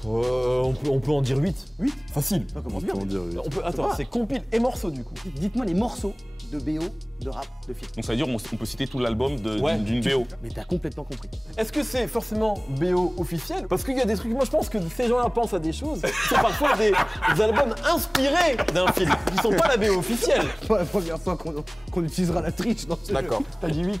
Euh, on, peut, on peut en dire 8. 8 Facile. Ça commence bien. Comment dire, oui. On peut, attends, c'est compile et morceau du coup. Dites-moi les morceaux de BO de rap de films. Donc ça veut dire on, on peut citer tout l'album Ouais. d'une BO. Mais t'as complètement compris. Est-ce que c'est forcément BO officiel Parce qu'il y a des trucs, moi je pense que ces gens-là pensent à des choses qui sont parfois des, des albums inspirés d'un film, qui sont pas la BO officielle. C'est pas la première fois qu'on qu'on utilisera la triche dans ce D'accord. T'as dit 8,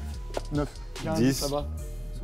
9, 15, 10. ça va.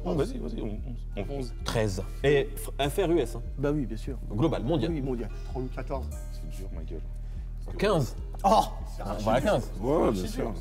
Oh, vas-y, vas-y, on, on, on- 13. Et fr- FRUS, hein. Bah oui, bien sûr. global, mondial. Oui, mondial. 14. C'est dur, ma gueule. 15. Oh On va à 15. Ouais, bien sûr.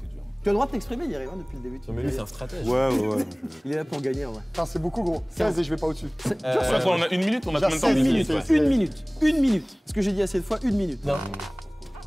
Tu as le droit de t'exprimer, Yerim, hein, depuis le début. Non mais lui c'est un stratège. Ouais, ouais, ouais. Il est là pour gagner, en vrai. Putain, c'est beaucoup gros. 16 et je vais pas au-dessus. De toute façon, on a une minute, on a combien de temps Une Une minute, une minute, une minute. Ce que j'ai dit assez de fois, une minute? Non.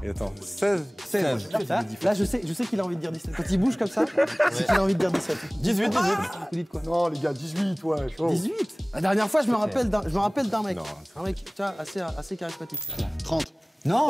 Et attends, 16 16. Là, là, je sais, je sais qu'il a envie de dire 17. Quand il bouge comme ça, c'est qu'il a envie de dire 17. 18, 18. Vous dites quoi Non, les gars, 18, ouais. chaud. 18 La dernière fois, je me rappelle d'un, je me rappelle d'un mec. Non. Un mec, tu vois, assez, assez charismatique. 30. Non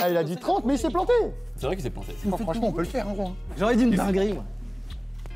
Ah, il a dit 30, mais il s'est planté. C'est vrai qu'il s'est planté. Franchement, on peut le faire, hein, gros. J'aurais dit une dinguerie, moi.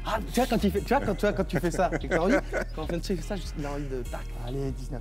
Ah, tu vois, quand, il fait, tu, vois, quand, tu vois, quand tu fais ça, que t'as envie, quand tu fais ça, juste, il a envie de tac. Allez, 19.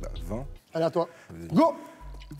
Bah, 20. Allez, à toi. Go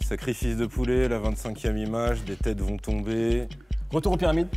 Sacrifice de poulet, la 25e image, des têtes vont tomber. Retour aux pyramides.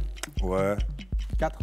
Ouais. 4,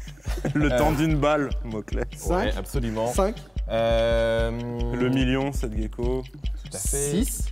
Le temps d'une balle, mot-clé. 5, Ouais, absolument. 5, Euh, Le million, cette gecko. Tout à fait. 6.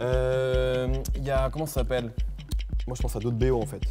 Euh, Il y a. Comment ça s'appelle? Moi je pense à d'autres BO en fait.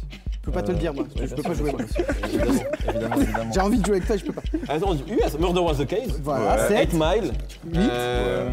Je peux pas te le dire, moi. Je peux pas jouer, moi. Évidemment, évidemment, évidemment. J'ai envie de jouer avec toi, je peux pas. Attends, US, Murder was the case. Voilà, Ouais. 8 7. Mile. Huit. Euh,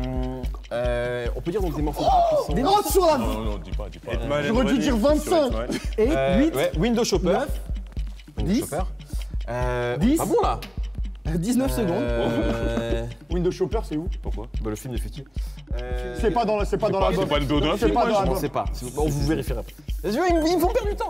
euh, on peut dire donc des morceaux de rap qui sont. Des notes sur la Non, non, dis pas, dis pas. J'aurais dû dire 25. Et Euh, 8, ouais, Window Shopper. 9, 10, Chopper. Euh, 10. Pas bon là 19 secondes. Euh, Windows Shopper, c'est où Pourquoi bah, le film de Fifty. Euh, C'est pas dans le- c'est pas dans l'album. c'est pas BO d'un C'est pas dans sais pas. On vous vérifiera après. Ils, me- font perdre du temps.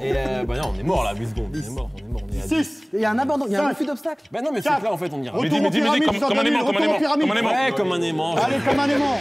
Et euh, bah non, on est mort là, 8 secondes. On est mort, on est mort. On est à 10. 6. Il y a un abandon, il y a un refus d'obstacle. Bah non, mais c'est là en fait on arrive. Mais dis, Retour mais dis, mais dis, pyramides, comme, un aimant, comme un aimant, comme un aimant. Ouais, comme un aimant. Allez, comme un aimant.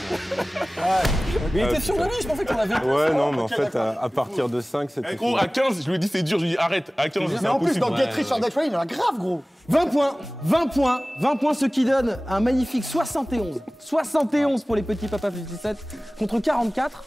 Mais il était sûr de lui, je pensais qu'on avait. Ouais, non, mais en fait, à, partir de 5, c'était. Eh, gros, à 15, je lui ai dit c'est dur, je lui ai dit arrête. À 15, c'est Mais en plus, impossible. dans Get Rich or Die Trying, il y en a grave, gros. 20 points, 20 points, 20 points, ce qui donne un magnifique 71. 71 pour les petits papas 57 contre 44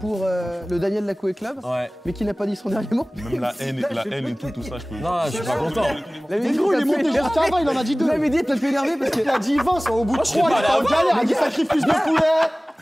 pour euh, le Daniel Lacoué Club, Ouais. mais qui n'a pas dit son dernier mot. Même la haine, et- la haine et tout, tout ça, je peux. Non, je suis pas content. Mais gros, il est monté jusqu'à 20, il en a dit 2. La Mehdi, t'as fait énerver parce que. Il a dit 20, c'est au bout de je sais 3, il est en galère. Il a dit sacrifice de poulet.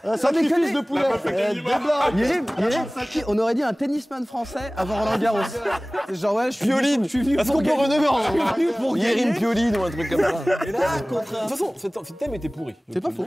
Euh, Sacrifice déconne. de poulet. Yérim, Yérim, on aurait dit un tennisman français avant Roland Garros. C'est Genre, ouais, je suis Pioline. Je suis venu Est-ce pour qu'on peut venu pour gagner. Pioline ou un truc comme ça Et là, contre. De toute façon, ce thème était pourri. C'est pas faux.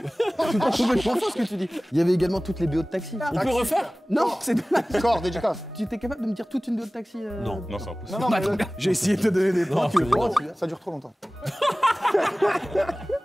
C'est pas complètement faux ce que tu dis. Il y avait également toutes les BO de taxi. On peut refaire Non, c'est dommage. Score, dédicace. Tu étais capable de me dire toute une BO de taxi euh, Non. Non, c'est impossible. Non, non, mais euh, J'ai essayé de te donner des points. Ça dure trop longtemps.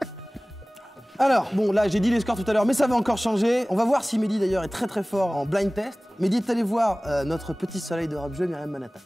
Alors, bon, là, j'ai dit les scores tout à l'heure, mais ça va encore changer. On va voir si Mehdi, d'ailleurs, est très très fort en blind test. Mehdi est allé voir euh, notre petit soleil de rap jeu, Myriam Manhattan.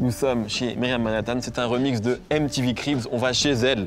Nous sommes chez Myriam Manhattan, c'est un remix de MTV Cribs, on va chez elle.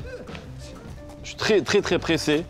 Je suis très très très pressé.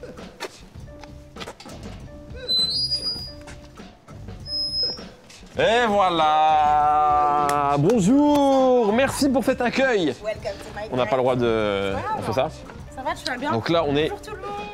Et voilà Bonjour Merci pour cet accueil On n'a pas le droit de... On fait ça Ça va, tu vas bien Donc là, on est,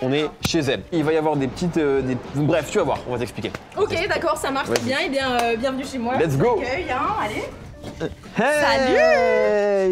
On est chez elle. Il va y avoir des petites... euh, des- Bref, tu vas voir, on va t'expliquer. Ok, d'accord, ça marche Vas-y. bien. Et bien, euh, bienvenue chez moi. Let's go. Accueil, hein, allez.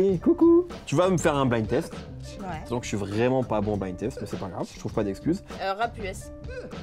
Hey Coucou Tu vas me faire un blind test. Ouais. Donc je suis vraiment pas bon en blind test, mais c'est pas grave, je trouve pas d'excuses. Euh, rap US.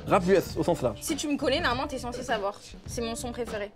Rap US au sens large. Si tu me connais, normalement, t'es censé savoir. C'est mon son préféré.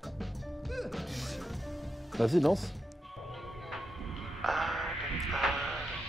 Vas-y, lance.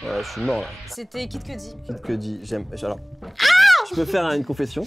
Ouais, je suis mort là. C'était Kid Cudi. Kid Cudi, j'aime. Alors. Je peux faire une confession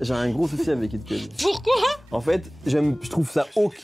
J'ai un gros souci avec Kid Cudi. Pourquoi? En fait, j'aime, je trouve ça ok.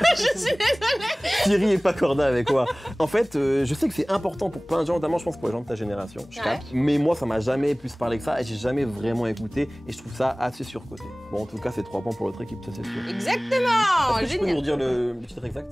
Je suis désolée. Thierry est pas corda avec moi. En fait, euh, je sais que c'est important pour plein de gens, notamment je pense pour les gens de ta génération. Je capte. Mais moi, ça m'a jamais plus parlé que ça et j'ai jamais vraiment écouté et je trouve ça assez surcoté. Bon, en tout cas, c'est 3 points pour l'autre équipe, ça c'est sûr. Exactement. Est-ce que tu peux nous redire le, le titre exact?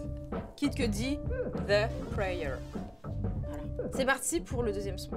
Kid Cudi, The Prayer. C'est parti pour le deuxième son.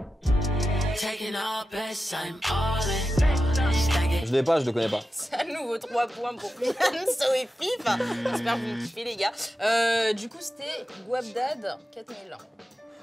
Je l'ai pas, je le connais pas. C'est à nouveau 3 points pour Fianso et Fif. J'espère que vous me kiffez, les gars. Euh, du coup, c'était Guabdad 4000.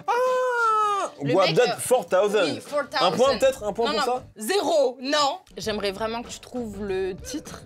Ah Le Guabdad mec, 4000 Oui, 4000. Un point peut-être Un point non, pour non, ça Zéro, non. J'aimerais vraiment que tu trouves le titre.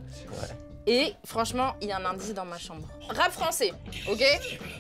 Et franchement, il y a un indice dans ma chambre. Rap français, ok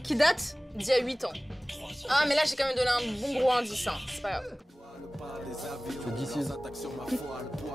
Qui date d'il y a 8 ans. Ah, mais là, j'ai quand même donné un bon gros indice. hein. C'est pas grave.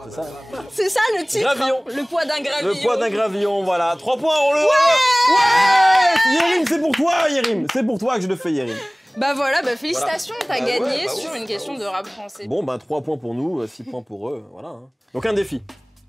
C'est ça C'est ça le titre Gravillon. hein. Le poids d'un gravillon. Le poids d'un gravillon, voilà. 3 points, on le. Ouais Ouais Yérim, c'est pour toi, Yérim C'est pour toi que je le fais, Yérim. Bah voilà, bah félicitations, t'as Bah gagné ouais, bah sur une bah question de rap français. Bon, ben 3 points pour nous, 6 points pour eux, voilà. hein. Donc un défi.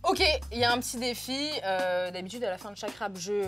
Ok, il y a un petit défi. euh, D'habitude, à la fin de chaque rap jeu,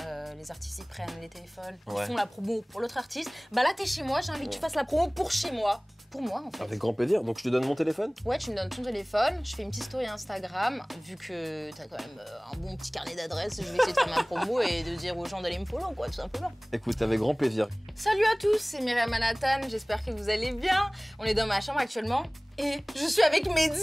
euh, les artistes ils prennent les téléphones, Ouais. ils font la promo pour l'autre artiste. Bah là, t'es chez moi, j'ai envie que tu fasses la promo pour chez moi. Pour moi, en fait. Avec grand plaisir. Donc je te donne mon téléphone? Ouais, tu me donnes ton téléphone, je fais une petite story Instagram, vu que t'as quand même euh, un bon petit carnet d'adresses, je vais essayer de faire ma promo et de dire aux gens d'aller me follow, quoi, tout simplement. Écoute, avec grand plaisir. Salut à tous, c'est Myriam Manhattan, j'espère que vous allez bien. On est dans ma chambre actuellement et je suis avec Mehdi.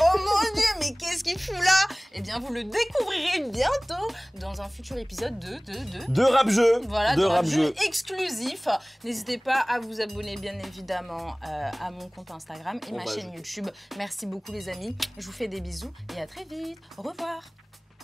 Oh mon dieu, mais qu'est-ce qu'il fout là? Eh bien, vous le découvrirez bientôt dans un futur épisode de... de, de... De rap jeu Voilà, De de rap jeu. exclusif. N'hésitez pas à vous abonner, bien évidemment, euh, à mon compte Instagram et On ma va chaîne ajouter. YouTube. Merci beaucoup, les amis. Je vous fais des bisous et à très vite. Au revoir.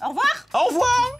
Au revoir. Au revoir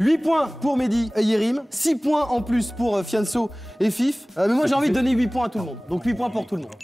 8 points pour Mehdi et Yerim, 6 points en plus pour euh, Fianso et Fif. Euh, mais moi j'ai envie de donner 8 points à tout le monde. Donc 8 points pour tout le monde.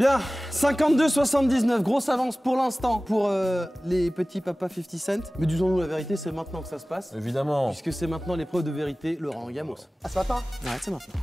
Bien, 52-79, grosse avance pour l'instant pour euh, les petits papas 50 Cent. Mais disons-nous la vérité, c'est maintenant que ça se passe. Évidemment. Puisque c'est maintenant l'épreuve de vérité, Laurent Gamos. Ah, ce matin? Ouais, c'est maintenant.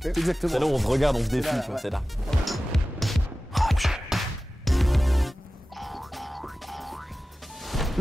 C'est exactement. C'est là où on se regarde, on se défie, là, quoi, ouais. c'est là.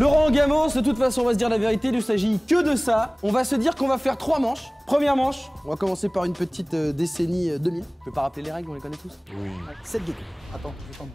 Laurent Gamos, de toute façon, on va se dire la vérité, il ne s'agit que de ça. On va se dire qu'on va faire trois manches. Première manche, on va commencer par une petite euh, décennie euh, 2000. Je peux pas rappeler les règles, on les connaît tous Oui. 7 gecko. Attends, je vais tendre.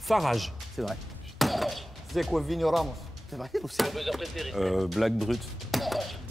Farage. C'est vrai. Zeko Vinho Ramos? C'est vrai aussi. Euh, Black Brut,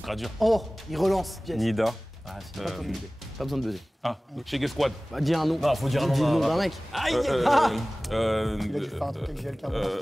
Gradure. Oh, il relance. Nida, Pas besoin de buzzer. Pas besoin de buzzer. Ah, chez Gay Squad. Bah, dis un nom. Non, faut dire un nom Dis le d'un nom d'un mec. Aïe euh, Ah euh, Il a dû faire un truc avec GLK. euh,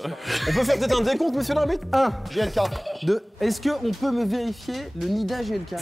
On peut faire peut-être un décompte, monsieur l'arbitre? 1, GLK. 2. Est-ce qu'on peut me vérifier le Nida GLK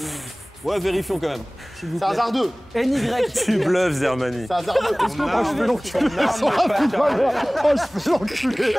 Ouais, vérifions quand même. C'est hasardeux. NY. tu bluffes, Zermani. C'est hasardeux. Est-ce qu'on peut me vérifier Oh, je fais l'enculé.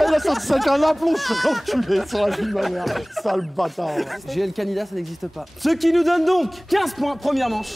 Elle a sorti ça avec un aplomb, je fais l'enculé sur la vie de ma mère. Sale bâtard. GLK Nida, ça n'existe pas. Ce qui nous donne donc 15 points, première manche.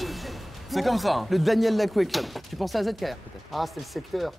C'est comme ça. hein. Le Daniel Lacoué Club. Tu pensais à ZKR peut-être Ah, c'est le secteur.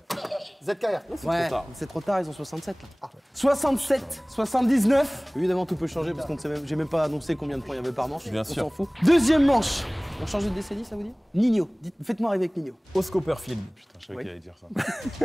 ZKR. Ouais, trop tard. c'est trop tard, ils ont 67 là. 67, 79. Évidemment, tout peut changer parce qu'on ne sait même, j'ai même pas annoncé combien de points il y avait par manche. Bien on sûr. s'en fout. Deuxième manche. On change de décennie, ça vous dit? Nino. Dites- Faites-moi arriver avec Nino. Oscoperfield. Putain, je savais Ouais. qu'il allait dire ça.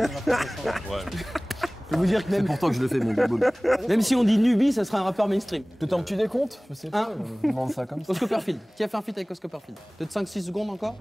ouais. Je peux vous dire que même, Pourtant que je le fais, mon bobo. même si on dit Nubi, ça sera un rappeur mainstream. Peut-être un petit décompte Je sais pas. Un. Je demande ça comme ça. Oscar Perfield. Qui a fait un feat avec Oscar Perfield Peut-être 5-6 secondes encore?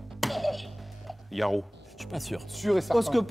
Yaro. Je suis pas sûr. Sûr et certain. Oscar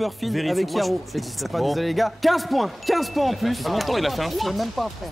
avec Yaro. Ça n'existe pas, Bon. désolé les gars. 15 points 15 points en plus. En même temps, il a fait un Je film. même pas, frère.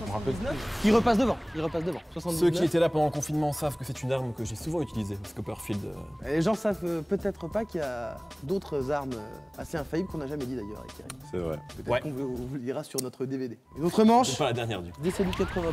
Il repasse devant. Il repasse devant. Ceux 79. qui étaient là pendant le confinement savent que c'est une arme que j'ai souvent utilisée, Oscoperfield. euh, Et Les gens savent euh, peut-être pas qu'il y a d'autres armes euh, assez infaillibles qu'on n'a jamais dit d'ailleurs avec Eric. C'est vrai. Peut-être Ouais. qu'on vous, on vous le dira sur notre DVD. Une autre manche, C'est pas la dernière du coup. décennie 90.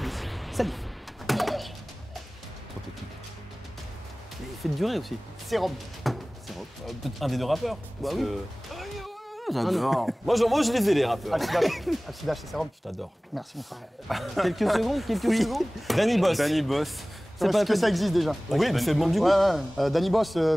Salut. Mais il fait de durée aussi. Sérum. Euh, Peut-être un des deux rappeurs. Bah oui. que- J'adore. Moi, je, moi, je les ai les rappeurs. Alcidash. Alcidash, c'est sérum. Je t'adore. Merci, mon frère. quelques secondes, quelques secondes. Danny Boss. Danny Boss. C'est pas parce que ça existe déjà. Oui, mais c'est le membre du Ouais, groupe. ouais. Euh, Danny Boss. Euh...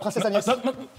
Princesse Agnès.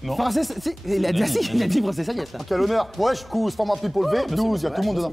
Non. Princesse, si, il a dit, si, il a dit Princesse Agnès. là. Quel honneur. Ouais, je cours, Format People V, 12, il y a tout le monde dedans.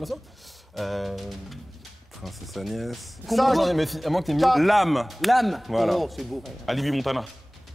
Euh. Princesse Agnès. Ça, J'en ai mais à moins que t'aies mis. Car- L'âme. L'âme. Voilà. Oh, c'est beau. Alibi Montana.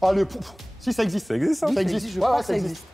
Ah, le pouf. Si, ça existe. Ça existe, ça Ça existe. je crois que ça existe.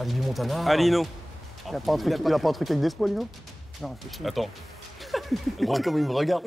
Alibi Montana. Alino. Il a pas un truc, il a pas un truc avec Despo, Lino Non, réfléchis. Attends. Comment il me regarde.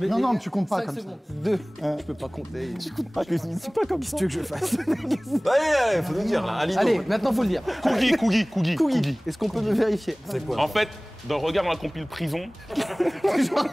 Non, non, mais tu comptes pas comme secondes. ça. Deux. Je peux pas compter. Tu comptes pas. C'est pas comme ça. Tu veux que je fasse Allez, faut nous dire là. Alido. Allez, maintenant faut le dire. Cookie, Cookie, Cookie, Cookie. Est-ce qu'on peut me vérifier C'est quoi En fait, dans le regard, on a compris le prison.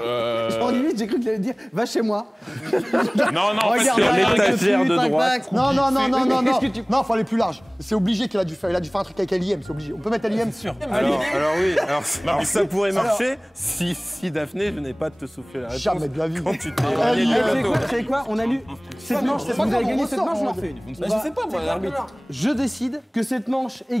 Euh, En limite, j'ai cru qu'il allait dire va chez moi. Non, non, en fait, Regarde, l'étagère de droite. Non, non, non, non, non, non. Tu- Non, faut aller plus large. C'est obligé qu'il a dû faire. Il a dû faire un truc avec LIM, c'est obligé. On peut mettre LIM sûr. Alors, oui, alors, mais ça pourrait marcher si, si Daphné venait pas de te souffler la réponse. Jamais de la vie. Quand tu t'es Ah, Vous savez quoi, On a lu cette manche, vous avez gagné cette manche, on en refait une. Bah, je sais pas, moi, l'arbitre. Je décide que cette manche est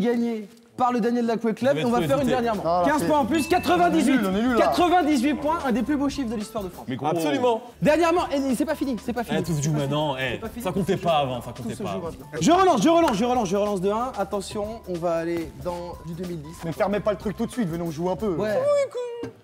gagnée par le Daniel Lacoué Club et on va faire une dernière là, 15 c'est- points en plus, 98. On est nul, on est nul, là. 98 points, un des plus beaux chiffres de l'histoire de France. Mais Absolument. Dernièrement, et c'est pas fini, c'est pas Eh, fini. tout se joue maintenant. Eh, ça comptait pas avant, ça comptait pas. Je relance, je relance, je relance, je relance de 1. Attention, on va aller dans du 2010. Mais fermez pas le truc tout de suite, venez on joue un peu. Ouais.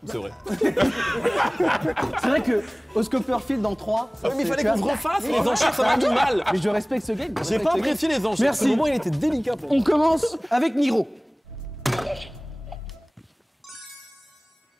C'est vrai. C'est vrai que au Scopperfield dans 3. Ouais, mais il fallait qu'on se refasse, les enchères, ça m'a mis mal. Mais je respecte ce game. je J'ai pas apprécié les enchères. Merci. Ce moment, il était délicat pour moi. On commence avec Niro.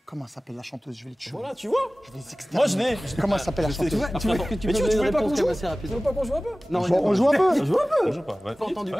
Comment elle s'appelle la chanteuse? Je vais les tuer. Voilà, tu vois. Je vais les exterminer. Moi, je l'ai. Comment elle s'appelle la chanteuse? Tu veux que tu Mais tu- voulais pas qu'on joue? Tu veux pas qu'on joue un peu? Non, Bon, on joue un peu on joue pas. ouais. pas entendu.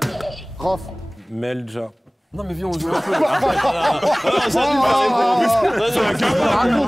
Rof. Melja. Non, mais viens, on joue un peu. Raconte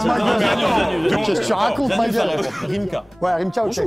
ma gueule. Qu'est-ce que tu racontes ma gueule Rimka. Ouais, Rimka, ok.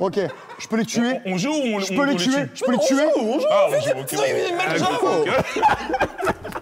Ok, je peux les tuer On joue ou on Je on- peux on les tuer tue? Je peux les tuer Ah, on joue, ok.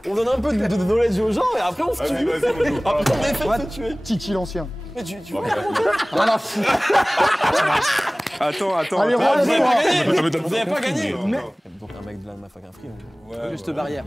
On donne un peu de, de knowledge aux gens et après on se Vas-y, tue. Après on est fait de se tuer. Titi l'ancien. Mais tu, tu vois. Rien à foutre. Attends, attends, Allez, attends. Vous avez relève-toi. pas pas gagné Mais- Donc un mec de la Mafaka Free. Juste barrière.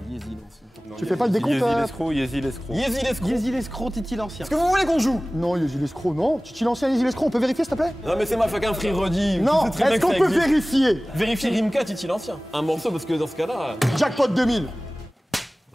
Tu fais pas le décompte, euh l'escroc, Yezi l'escroc. Yezi l'escroc. L'escroc, Titi l'ancien. Est-ce que vous voulez qu'on joue? Non, Yezi l'escroc, non. Titi l'ancien, Yezi l'escroc, on peut vérifier s'il te plaît? Non mais c'est Mafaka Free redit. Non, est-ce qu'on peut vérifier? Vérifier Rimka, Titi l'ancien. Un morceau parce que dans ce cas-là. Jackpot 2000.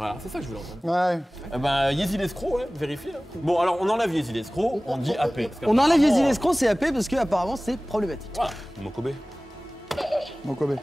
Voilà, c'est ça que je voulais entendre. Ouais. Eh ben Yezi l'escroc, ouais, vérifiez. hein. Bon alors on enlève Yezi l'escroc, on dit AP. parce On enlève qu'apparemment, Yezi l'escroc, c'est AP parce que apparemment c'est problématique. Mokobe. Mon Kobe.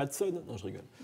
Pas de son Non, je rigole.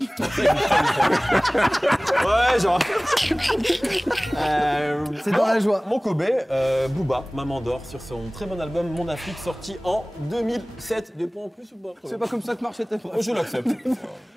ouais, genre. Euh, C'est dans la joie. Mon Kobe, euh, Booba, Maman d'or, sur son très bon album Mon Afrique, sorti en 2007. Des points en plus ou pas C'est pas comme ça que marche cette Moi, je l'accepte.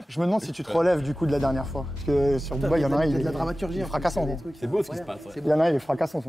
Je me demande si tu te relèves du coup de la dernière fois. Parce que sur Dubaï, il y en a un, il de est, la dramaturgie. il est en fait, fracassant. des hein. trucs. C'est beau ce qui se passe. Ouais. Il y en a un, il est fracassant. ça.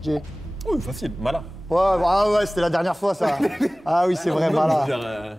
J'ai. Oui, facile, Mala. Ouais, ah ouais, c'était la dernière fois ça. Ah oui, c'est vrai, voilà. Euh,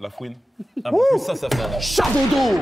La fouine. ah, plus, ça, ça fait. un- Chadodo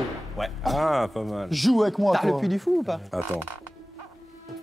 Ah, pas mal. Joue avec moi, T'as le puits du fou ou pas Attends.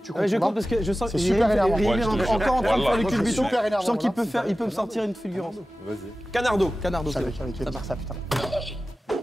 Tu Ouais, je compte parce que je sens C'est il super est- énervant. il est Ouais, encore en train de faire le Moi, je sens qu'il là, peut c'est faire, il peut me sortir une fulgurance. Vas-y. Canardo. Canardo, c'est Ça avec marche. ça, putain. Oh,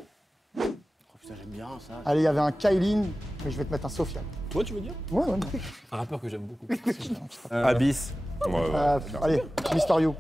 putain, j'aime bien ça. Allez, il y avait un Kailin, mais je vais te mettre un Sofiane. Toi, tu veux dire Ouais, ouais. Un rappeur que j'aime beaucoup. Abyss. Ouais, ouais. Euh, allez, Mysterio.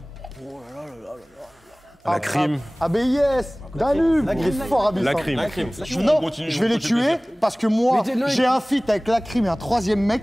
La crime. Ah, ben yes Danube Il est fort à La crime. La crime. Je- Non, je vais les tuer parce que moi, j'ai un feat avec la crime et un troisième mec.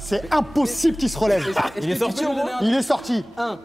C'est impossible qu'il se relève. Il est sorti au moins Il est sorti. Un.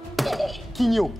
Quigno.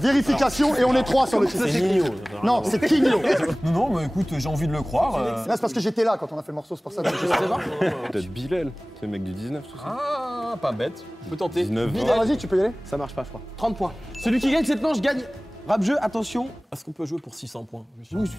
Vérification et on est trois sur le titre. C'est Nino. Non, c'est Quigno. Non, non, mais écoute, j'ai envie de le croire. euh. Là, c'est parce que j'étais là quand on a fait le morceau, c'est pour ça. que je sais. Peut-être Bilal. C'est le mec du 19, tout ça. Ah, pas bête. Je peux tenter. 19. Bilal. Ah, vas-y, tu peux y aller. Ça marche pas, je crois. 30 points. Celui qui gagne cette manche gagne. Rap jeu, attention. Est-ce qu'on peut jouer pour 600 points?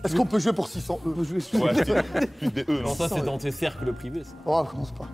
Est-ce qu'on peut jouer pour 600 E Ouais, c'est plus des E, non? Non, ça, c'est dans tes cercles privés. ça. Oh, commence pas.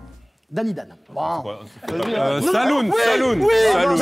Danny Dan. Euh, Saloon, Saloon, Saloon,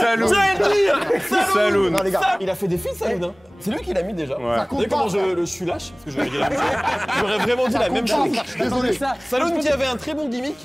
Saloon, Saloon. Non, les gars, Il a fait des feats, Saloud, hein C'est lui qui l'a mis déjà. Ouais. ça Vous compte savez pas. comment je, je suis lâche? Parce que j'aurais vraiment dit la même chose. Désolé. Ça, Saloon qui avait un très bon gimmick.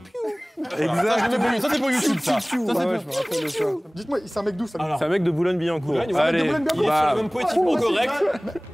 Piou piou. Lui. Ça, c'est pour YouTube, ça. C'est pour-. Dites-moi, c'est un mec d'où ça C'est un mec de Boulogne-Billancourt. Allez, il est sur le même poétiquement correct.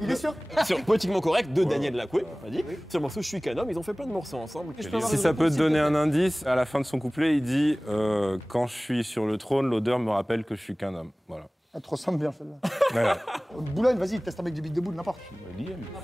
Il est sûr Sur poétiquement correct de Daniel Lacoué, on dit. Sur le morceau Je suis qu'un homme, ils ont fait plein de morceaux ensemble. Si ça peut te donner un indice, à la fin de son couplet, il dit euh, Quand je suis sur le trône, l'odeur me rappelle que je suis qu'un homme. Voilà. Elle te ressemble bien celle-là. Boulogne, vas-y, teste un mec du beat de boule, n'importe.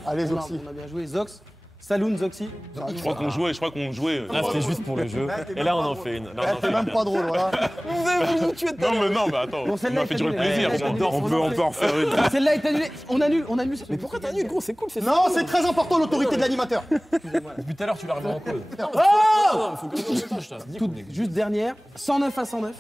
Allez, a, Zoxy. on a bien joué. Zox. Saloon, Zoxy. Je crois qu'on jouait, je crois qu'on jouait. Là, c'était juste pour le jeu. Et là, on en fait une. Là, on en fait T'es une. même pas drôle, voilà. Vous avez voulu nous tuer Non, mais non, mais attends. Bon, on celle-là m'a est fait durer le annulée. plaisir. On peut, on peut en refaire une. Celle-là est annulée. On annule, on annule. Mais pourquoi t'as nul, gros C'est cool, c'est Non, c'est très important l'autorité de l'animateur. Depuis tout à l'heure, tu la remets en cause. Faut que je sache, est- juste dernière, 109 à 109.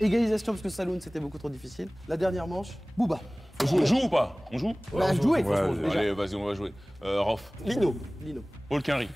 Égalisation parce que Saloon c'était beaucoup trop difficile. La dernière manche, Booba. On joue, on joue ou pas On joue Bah, jouez. Ouais, déjà. Allez, vas-y, on va jouer. Euh, Rof, Lino. Lino. Paul Quinry.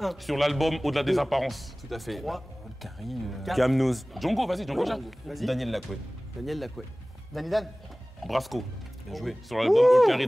Un. Sur l'album Au-delà des apparences. Tout à fait. Trois. Carrie. Camnous. Django, vas-y, Django. Daniel Lacoué. Daniel Lacoué. Dani Dan. Brasco. Bien joué. Sur l'album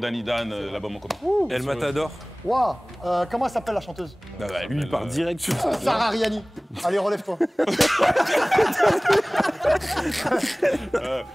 Danny Dan, euh, l'album en commun. El Matador. Waouh, euh, comment elle s'appelle la chanteuse Bah, bah, lui, il part direct sur ça. Sarah Riani. Allez, relève-toi.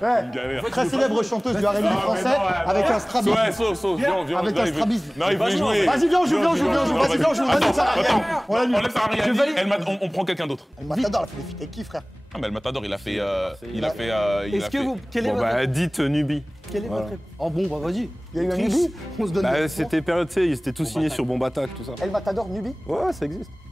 Ouais. Une galère. Très célèbre chanteuse du R&B français avec un strabis. Ouais, sauf, sauf, viens, viens. Avec viens, un il veut- strabis. Non, il veut jouer. Vas-y, viens, on joue, viens, on joue, viens, on joue. Vas-y, viens, on joue. Vas-y, Sarah Riani. On Sarah Riani, valide. elle m'a- on, on prend quelqu'un d'autre. El Matador, elle fait des feats avec qui, frère Ah, mais El Matador, il a fait. euh, il a fait. euh, il Est-ce que fait- vous. Quel est Bon, votre. bah, dites euh, Nubi. Quel est votre. Oh bon, bah vas-y. Il y a eu un Nubi On se donne. Bah, des- c'était période, tu sais, ils étaient tous signés sur Bomb Attack, tout ça. El Matador, Nubi Ouais, ça existe.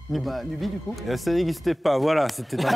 Bah, Nubi du coup. Et ça n'existait pas, voilà, c'était un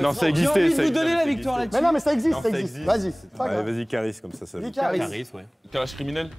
Non, ça J'ai existait. envie de ça vous donner la existait. victoire Mais là-dessus. non, mais ça existe, Non, ça ça existe. existe. Vas-y, c'est pas Ouais, grave. Vas-y, Caris, comme ça, ça va. Caris. Caris, ouais. Calage criminel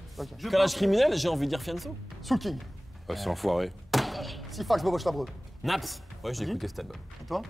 Calage criminel, j'ai envie de dire Fianso. Soul King. Ouais, c'est enfoiré. Sifax, Bobo Chabreux. Naps. Ouais, j'ai écouté cet album. Et toi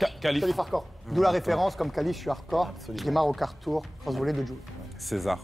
Ca- Calif. Calif Hardcore. D'où la référence, comme Calif, je suis hardcore. Absolument. Je démarre au quart tour, cross volée de Joe. César.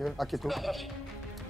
Ok, Aketo,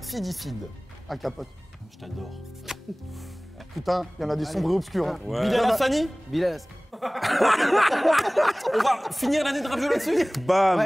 Sidicide. Al Capote. Je t'adore. Putain, il y en a des sombres et obscurs. hein. Bilal Hassani Bilal. On va finir l'année de rap là-dessus Bam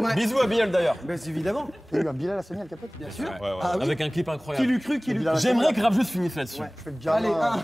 Ouais. Bisous à Bilal d'ailleurs. Bah évidemment. Il y a eu un Bilal Hassani Al Capote Bien sûr. Ouais, ouais. Ah oui. Avec un clip Qui incroyable. cru, qui Bilal J'aimerais que rap jeu se finisse là-dessus. Je fais le gamin. Allez, un.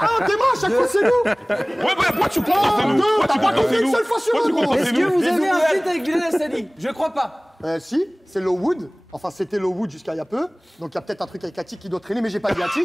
Ah, Théma, à chaque fois c'est nous? Ouais, ouais, pourquoi tu comptes c'est nous Pourquoi tu pas comptes compté c'est une nous seule fois sur Pourquoi c'est Est-ce nous que vous avez un feat avec Bilal Hassani Je crois pas. Euh, si, c'est Lowood. Enfin, c'était Lowood jusqu'à il y a peu. Donc, il y a peut-être un truc avec Attic qui doit traîner, mais j'ai pas dit Attic.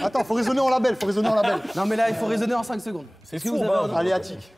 Attends, faut raisonner en label, faut raisonner en label. Non mais là, il faut raisonner en 5 secondes. C'est Est-ce que vous avez bah, un- Allez, Attic.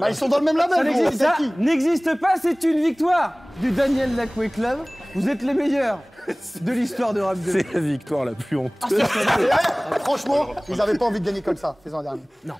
Bah, ils sont dans le même label, ça n'existe pas, c'est une victoire du Daniel Lacoué Club. Vous êtes les meilleurs de l'histoire de Rap 2. C'est la victoire la plus honteuse. Eh, eh, Franchement, ils avaient pas envie de gagner comme ça. Faisons un dernier. Non,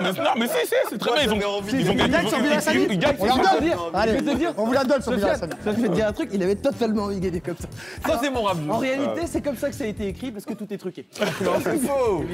mais, non, mais si, si, c'est très bien. Ils ont, ils ont Ils gagné. gagnent Ils gagnent. On leur donne. Allez, on vous la donne Hassani. ça, je vais te dire un truc, il avait totalement envie de gagner comme ça. Ça, c'est mon rap. En réalité, c'est comme ça que ça a été écrit parce que tout est truqué. C'est faux.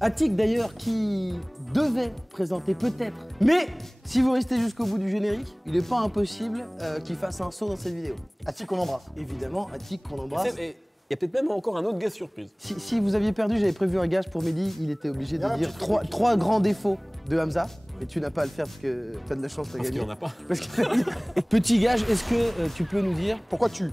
Attic d'ailleurs qui devait présenter peut-être. Mais si vous restez jusqu'au bout du générique, il n'est pas impossible euh, qu'il fasse un saut dans cette vidéo. Attic, on embrasse. Évidemment, Attic qu'on embrasse. Et il y a peut-être même encore un autre gars surprise. Si, si vous aviez perdu, j'avais prévu un gage pour midi, il était obligé de Il y a un dire trois, trois grands défauts de Hamza. Mais tu n'as pas à le faire parce que tu as de la chance, t'as Parce qu'il gagné. en a pas. Parce que- Petit gage, est-ce que euh, tu peux nous dire, Pourquoi tu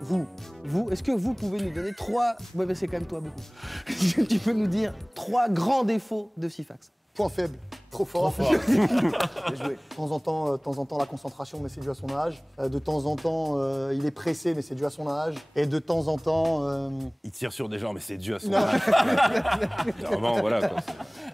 Vous vous, est-ce que vous pouvez nous donner trois. Ouais, mais c'est quand même toi beaucoup. Est-ce que tu peux nous dire trois grands défauts de Sifax Point faible. Trop fort. Joué. De temps en temps, euh, de temps en temps, la concentration, mais c'est dû à son âge. Euh, de temps en temps, euh, il est pressé, mais c'est dû à son âge. Et de temps en temps, euh, Il tire sur des gens, mais c'est dû à son Non. âge. Vraiment, voilà. Quoi.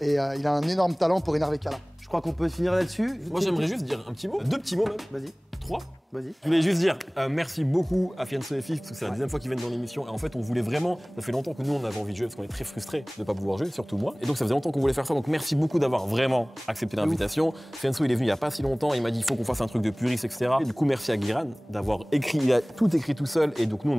et euh, il a un énorme talent pour énerver Kala. Je crois qu'on peut finir là-dessus. Moi, j'aimerais juste dire un petit mot. Deux petits mots même. Vas-y, Trois. Vas-y. Je voulais juste dire euh, merci beaucoup à Fianso et Fif parce que c'est la deuxième fois qu'ils viennent dans l'émission et en fait on voulait vraiment, ça fait longtemps que nous on avait envie de jouer parce qu'on est très frustrés de ne pas pouvoir jouer, surtout moi. Et donc ça faisait longtemps qu'on voulait faire ça donc merci beaucoup d'avoir vraiment accepté l'invitation. Fianso il est venu il y a pas si longtemps, il m'a dit il faut qu'on fasse un truc de puriste etc. Et du coup merci à Guiran d'avoir écrit, il a tout écrit tout seul et donc nous on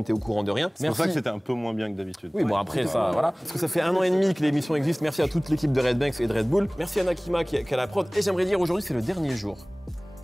était au courant de rien. C'est pour ça que c'était un peu moins bien que d'habitude. Oui, bon après ça, voilà. Parce que ça fait un an et demi que l'émission existe. Merci à toute l'équipe de Red Banks et de Red Bull. Merci à Nakima qui, qui a la prod. Et j'aimerais dire aujourd'hui, c'est le dernier jour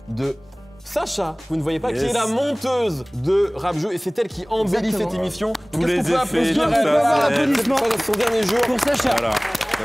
de Sacha. Vous ne voyez pas qui est la monteuse de Rap Jeu et c'est elle qui embellit Exactement. cette émission. Tous Qu'est-ce les qu'on peut effets, applaudir tout elle ça, avoir c'est- l'applaudissement. C'est son dernier jour. Pour Sacha, Voilà.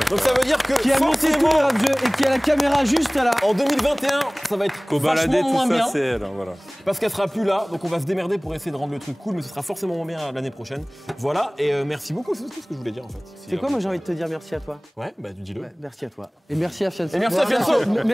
Donc ça veut dire que qui a monté tout le rap jeu et qui a la caméra juste là. en 2021, ça va être balader, vachement moins tout ça, bien. c'est elle. hein, Voilà. Parce qu'elle sera plus là, donc on va se démerder pour essayer de rendre le truc cool, mais ce sera forcément moins bien l'année prochaine. Voilà, et euh, merci beaucoup, c'est tout ce que je voulais dire en fait. C'est quoi, moi j'ai envie de te dire merci à toi? Ouais, bah tu dis-le. Ouais, merci à toi. Et merci à Fianso. Et merci à Fianso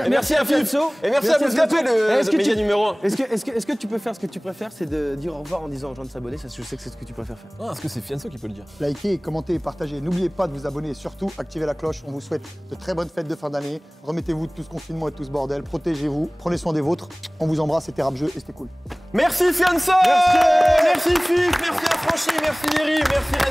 merci à Fianso Et merci à Fianso. Bouscapé, le Est-ce que média tu- numéro 1. Est-ce que, est-ce, que, est-ce que tu peux faire ce que tu préfères, c'est de dire au revoir en disant aux gens de s'abonner Ça, je sais que c'est ce que tu préfères faire. Ah, est-ce que c'est Fianso qui peut le dire? Likez, commentez, partagez. N'oubliez pas de vous abonner et surtout activez la cloche. On vous souhaite de très bonnes fêtes de fin d'année. Remettez-vous de tout ce confinement et de tout ce bordel. Protégez-vous. Prenez soin des vôtres. On vous embrasse. C'était Rap Jeu et c'était cool. Merci Fianso Merci Merci Fif, merci Affranchi, merci Neri, merci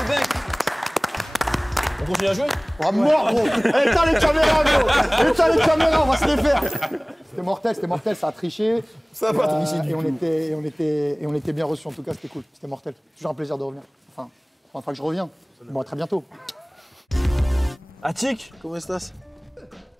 Redbeck. Continue à jouer mort, gros Éteins les caméras, gros Éteins les caméras, on va se les faire C'était mortel, c'était mortel, ça a triché. Ça a pas Euh, triché et on était, et on était, et on était bien reçus, en tout cas, c'était cool. C'était mortel. Toujours un plaisir de revenir. Enfin, une fois que je reviens. Bon, à très bientôt. Attic Comment estás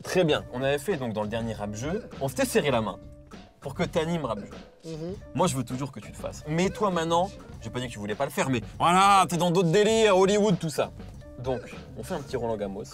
Très bien. On avait fait donc dans le dernier rap jeu, on s'était serré la main pour que t'animes rap jeu. Mhm. Moi, je veux toujours que tu te fasses. Mais toi, maintenant, j'ai pas dit que tu voulais pas le faire, mais voilà, t'es dans d'autres délires, Hollywood, tout ça. Donc, on fait un petit Roland Gamos.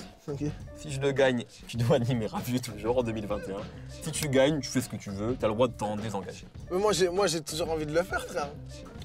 Si je le gagne, tu dois animer rap jeu toujours en 2021. Si tu gagnes, tu fais ce que tu veux, t'as le droit de t'en désengager. Mais moi j'ai, moi, j'ai toujours envie de le faire, frère.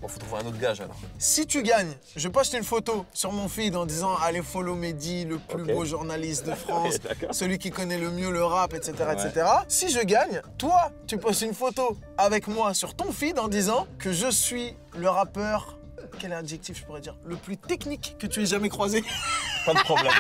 Bon, faut trouver un autre gage alors. Si tu gagnes, je poste une photo sur mon feed en disant allez follow Mehdi, le plus beau journaliste de France, celui qui connaît le mieux le rap, etc., Ouais. etc. Si je gagne, toi, tu postes une photo avec moi sur ton feed en disant que je suis le rappeur. Quel adjectif je pourrais dire Le plus technique que tu aies jamais croisé. Pas de problème.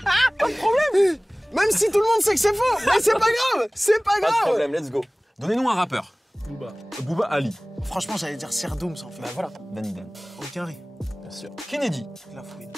Même si tout le monde sait que c'est faux, mais c'est pas grave, c'est pas pas de grave. problème, let's go. Donnez-nous un rappeur. Booba. Booba Ali. Franchement, j'allais dire Sir Dooms en fait. Bah voilà. Danny Dan. Aucun riz. Bien sûr. Kennedy. La fouine.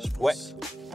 Je pense. Ouais.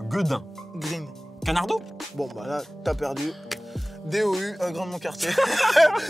Godin. Green. Canardo. Bon, bah là, t'as perdu. DOU, un grand de mon quartier.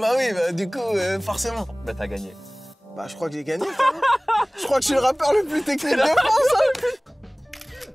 bah oui, bah, du coup, euh, forcément. Bah t'as gagné. Bah, je crois que j'ai gagné. je crois que je suis le rappeur le plus technique de France. hein.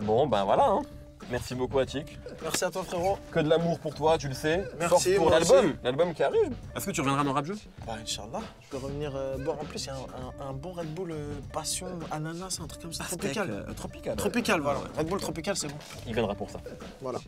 Bon, ben voilà. Hein. Merci beaucoup, Attic. Merci à toi, frérot. Que de l'amour pour toi, tu le sais. Merci, Force pour l'album. L'album qui arrive. Est-ce que tu reviendras dans Rap Jeu? Bah, Inch'Allah, je peux revenir euh, boire. En plus, il y a un, un- un bon Red Bull euh, Passion Ananas, un truc comme ça. tropical. Euh, tropical. Tropical, voilà. Ouais. Red Bull tropical, c'est bon. Il viendra pour ça. Voilà.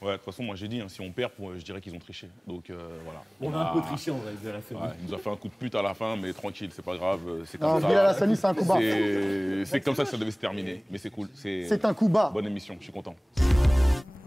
Ouais, de toute façon, moi j'ai dit, hein, si on perd, je dirais qu'ils ont triché. Donc euh, voilà. On a un peu triché en vrai de la Ouais, il nous a fait un coup de pute à la fin, mais tranquille, c'est pas grave. euh, C'est comme ça. C'est un coup bas. C'est c'est comme ça que ça devait se terminer. Mais c'est cool. C'est un coup bas. Bonne émission, je suis content.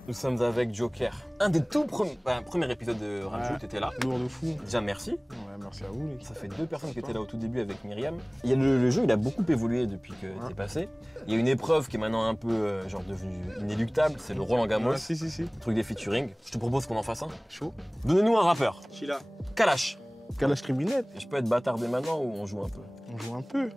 Nous sommes avec Joker. Un des tout premiers, bah, premier épisode de Jeu, t'étais là. Lourd de fou. Déjà merci. Ouais, merci à vous. les Ça fait deux personnes qui étaient là au tout début avec Myriam. Il y a le, le jeu, il a beaucoup évolué depuis que t'es passé. Il y a une épreuve qui est maintenant un peu euh, genre devenue inéluctable, c'est le Roland Gamos, Ah, si, si, si. le truc des featuring. Je te propose qu'on en fasse un. Chaud. Donnez-nous un rappeur. Chila. Kalash. Calage criminel. Je peux être bâtard dès maintenant ou on joue un peu? On joue un peu.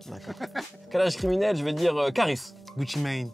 Kalash criminel, je vais dire euh, Caris. Gucci Mane.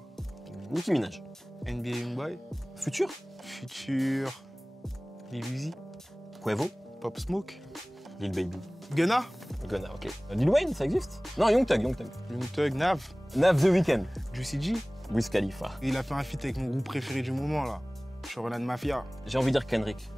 Nicki Minaj. NBA Youngboy. Futur. Future. Lil Uzi. Quavo. Pop Smoke. Lil Baby. Gunna. Gunna, ok. Lil Wayne, ça existe? Non, Young Thug, Young Thug. Young Thug. Nav. Nav The Weeknd. Juicy G. Wiz Khalifa. Il a fait un feat avec mon groupe préféré du moment là. Shoreline Mafia. J'ai envie de dire Kendrick.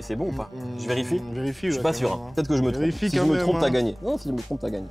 C'est bon ou pas? Mm, Je vérifie? mm, Vérifie. Je suis ouais, pas sûr. hein. hein. Peut-être que je me trompe. Vérifie Si je me trompe, t'as hein. gagné. Non, si je me trompe, t'as gagné.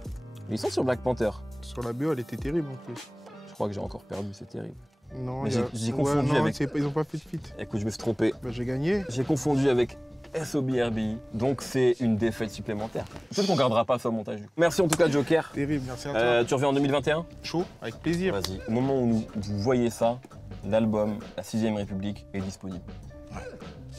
Mais ils sont sur Black Panther. Sur la BO, elle était terrible en plus. Je crois que j'ai encore perdu, c'est terrible. Non, Mais a- j'ai- ouais, confondu non, avec- Ils ont pas fait de feat. Écoute, je me suis trompé. Bah, j'ai gagné. J'ai confondu avec SOBRBI. Donc c'est une défaite supplémentaire. Peut-être qu'on gardera pas ça au montage. Merci en tout cas, Joker. Terrible, merci à toi. Euh, tu reviens en 2021 Chaud, avec plaisir. Vas-y. Au moment où nous- vous voyez ça, l'album La 6ème République est disponible.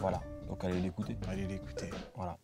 Voilà. Donc allez l'écouter. Allez l'écouter. Voilà.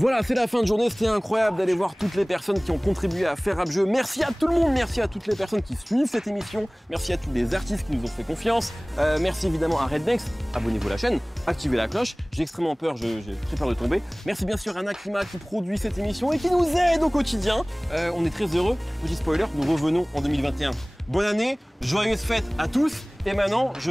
Voilà, c'est la fin de journée. C'était incroyable d'aller voir toutes les personnes qui ont contribué à faire Rap Jeu. Merci à tout le monde. Merci à toutes les personnes qui suivent cette émission. Merci à tous les artistes qui nous ont fait confiance. Euh, merci évidemment à Rednex. Abonnez-vous à la chaîne. Activez la cloche. J'ai extrêmement peur. J'ai très peur de tomber. Merci bien sûr à Nakima qui produit cette émission et qui nous aide au quotidien. Euh, on est très heureux. Petit spoiler, nous revenons en 2021. Bonne année, joyeuses fêtes à tous. Et maintenant, je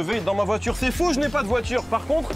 vais dans ma voiture. C'est faux, je n'ai pas de voiture. Par contre,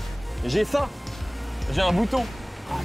j'ai ça. J'ai un bouton.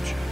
Jeu.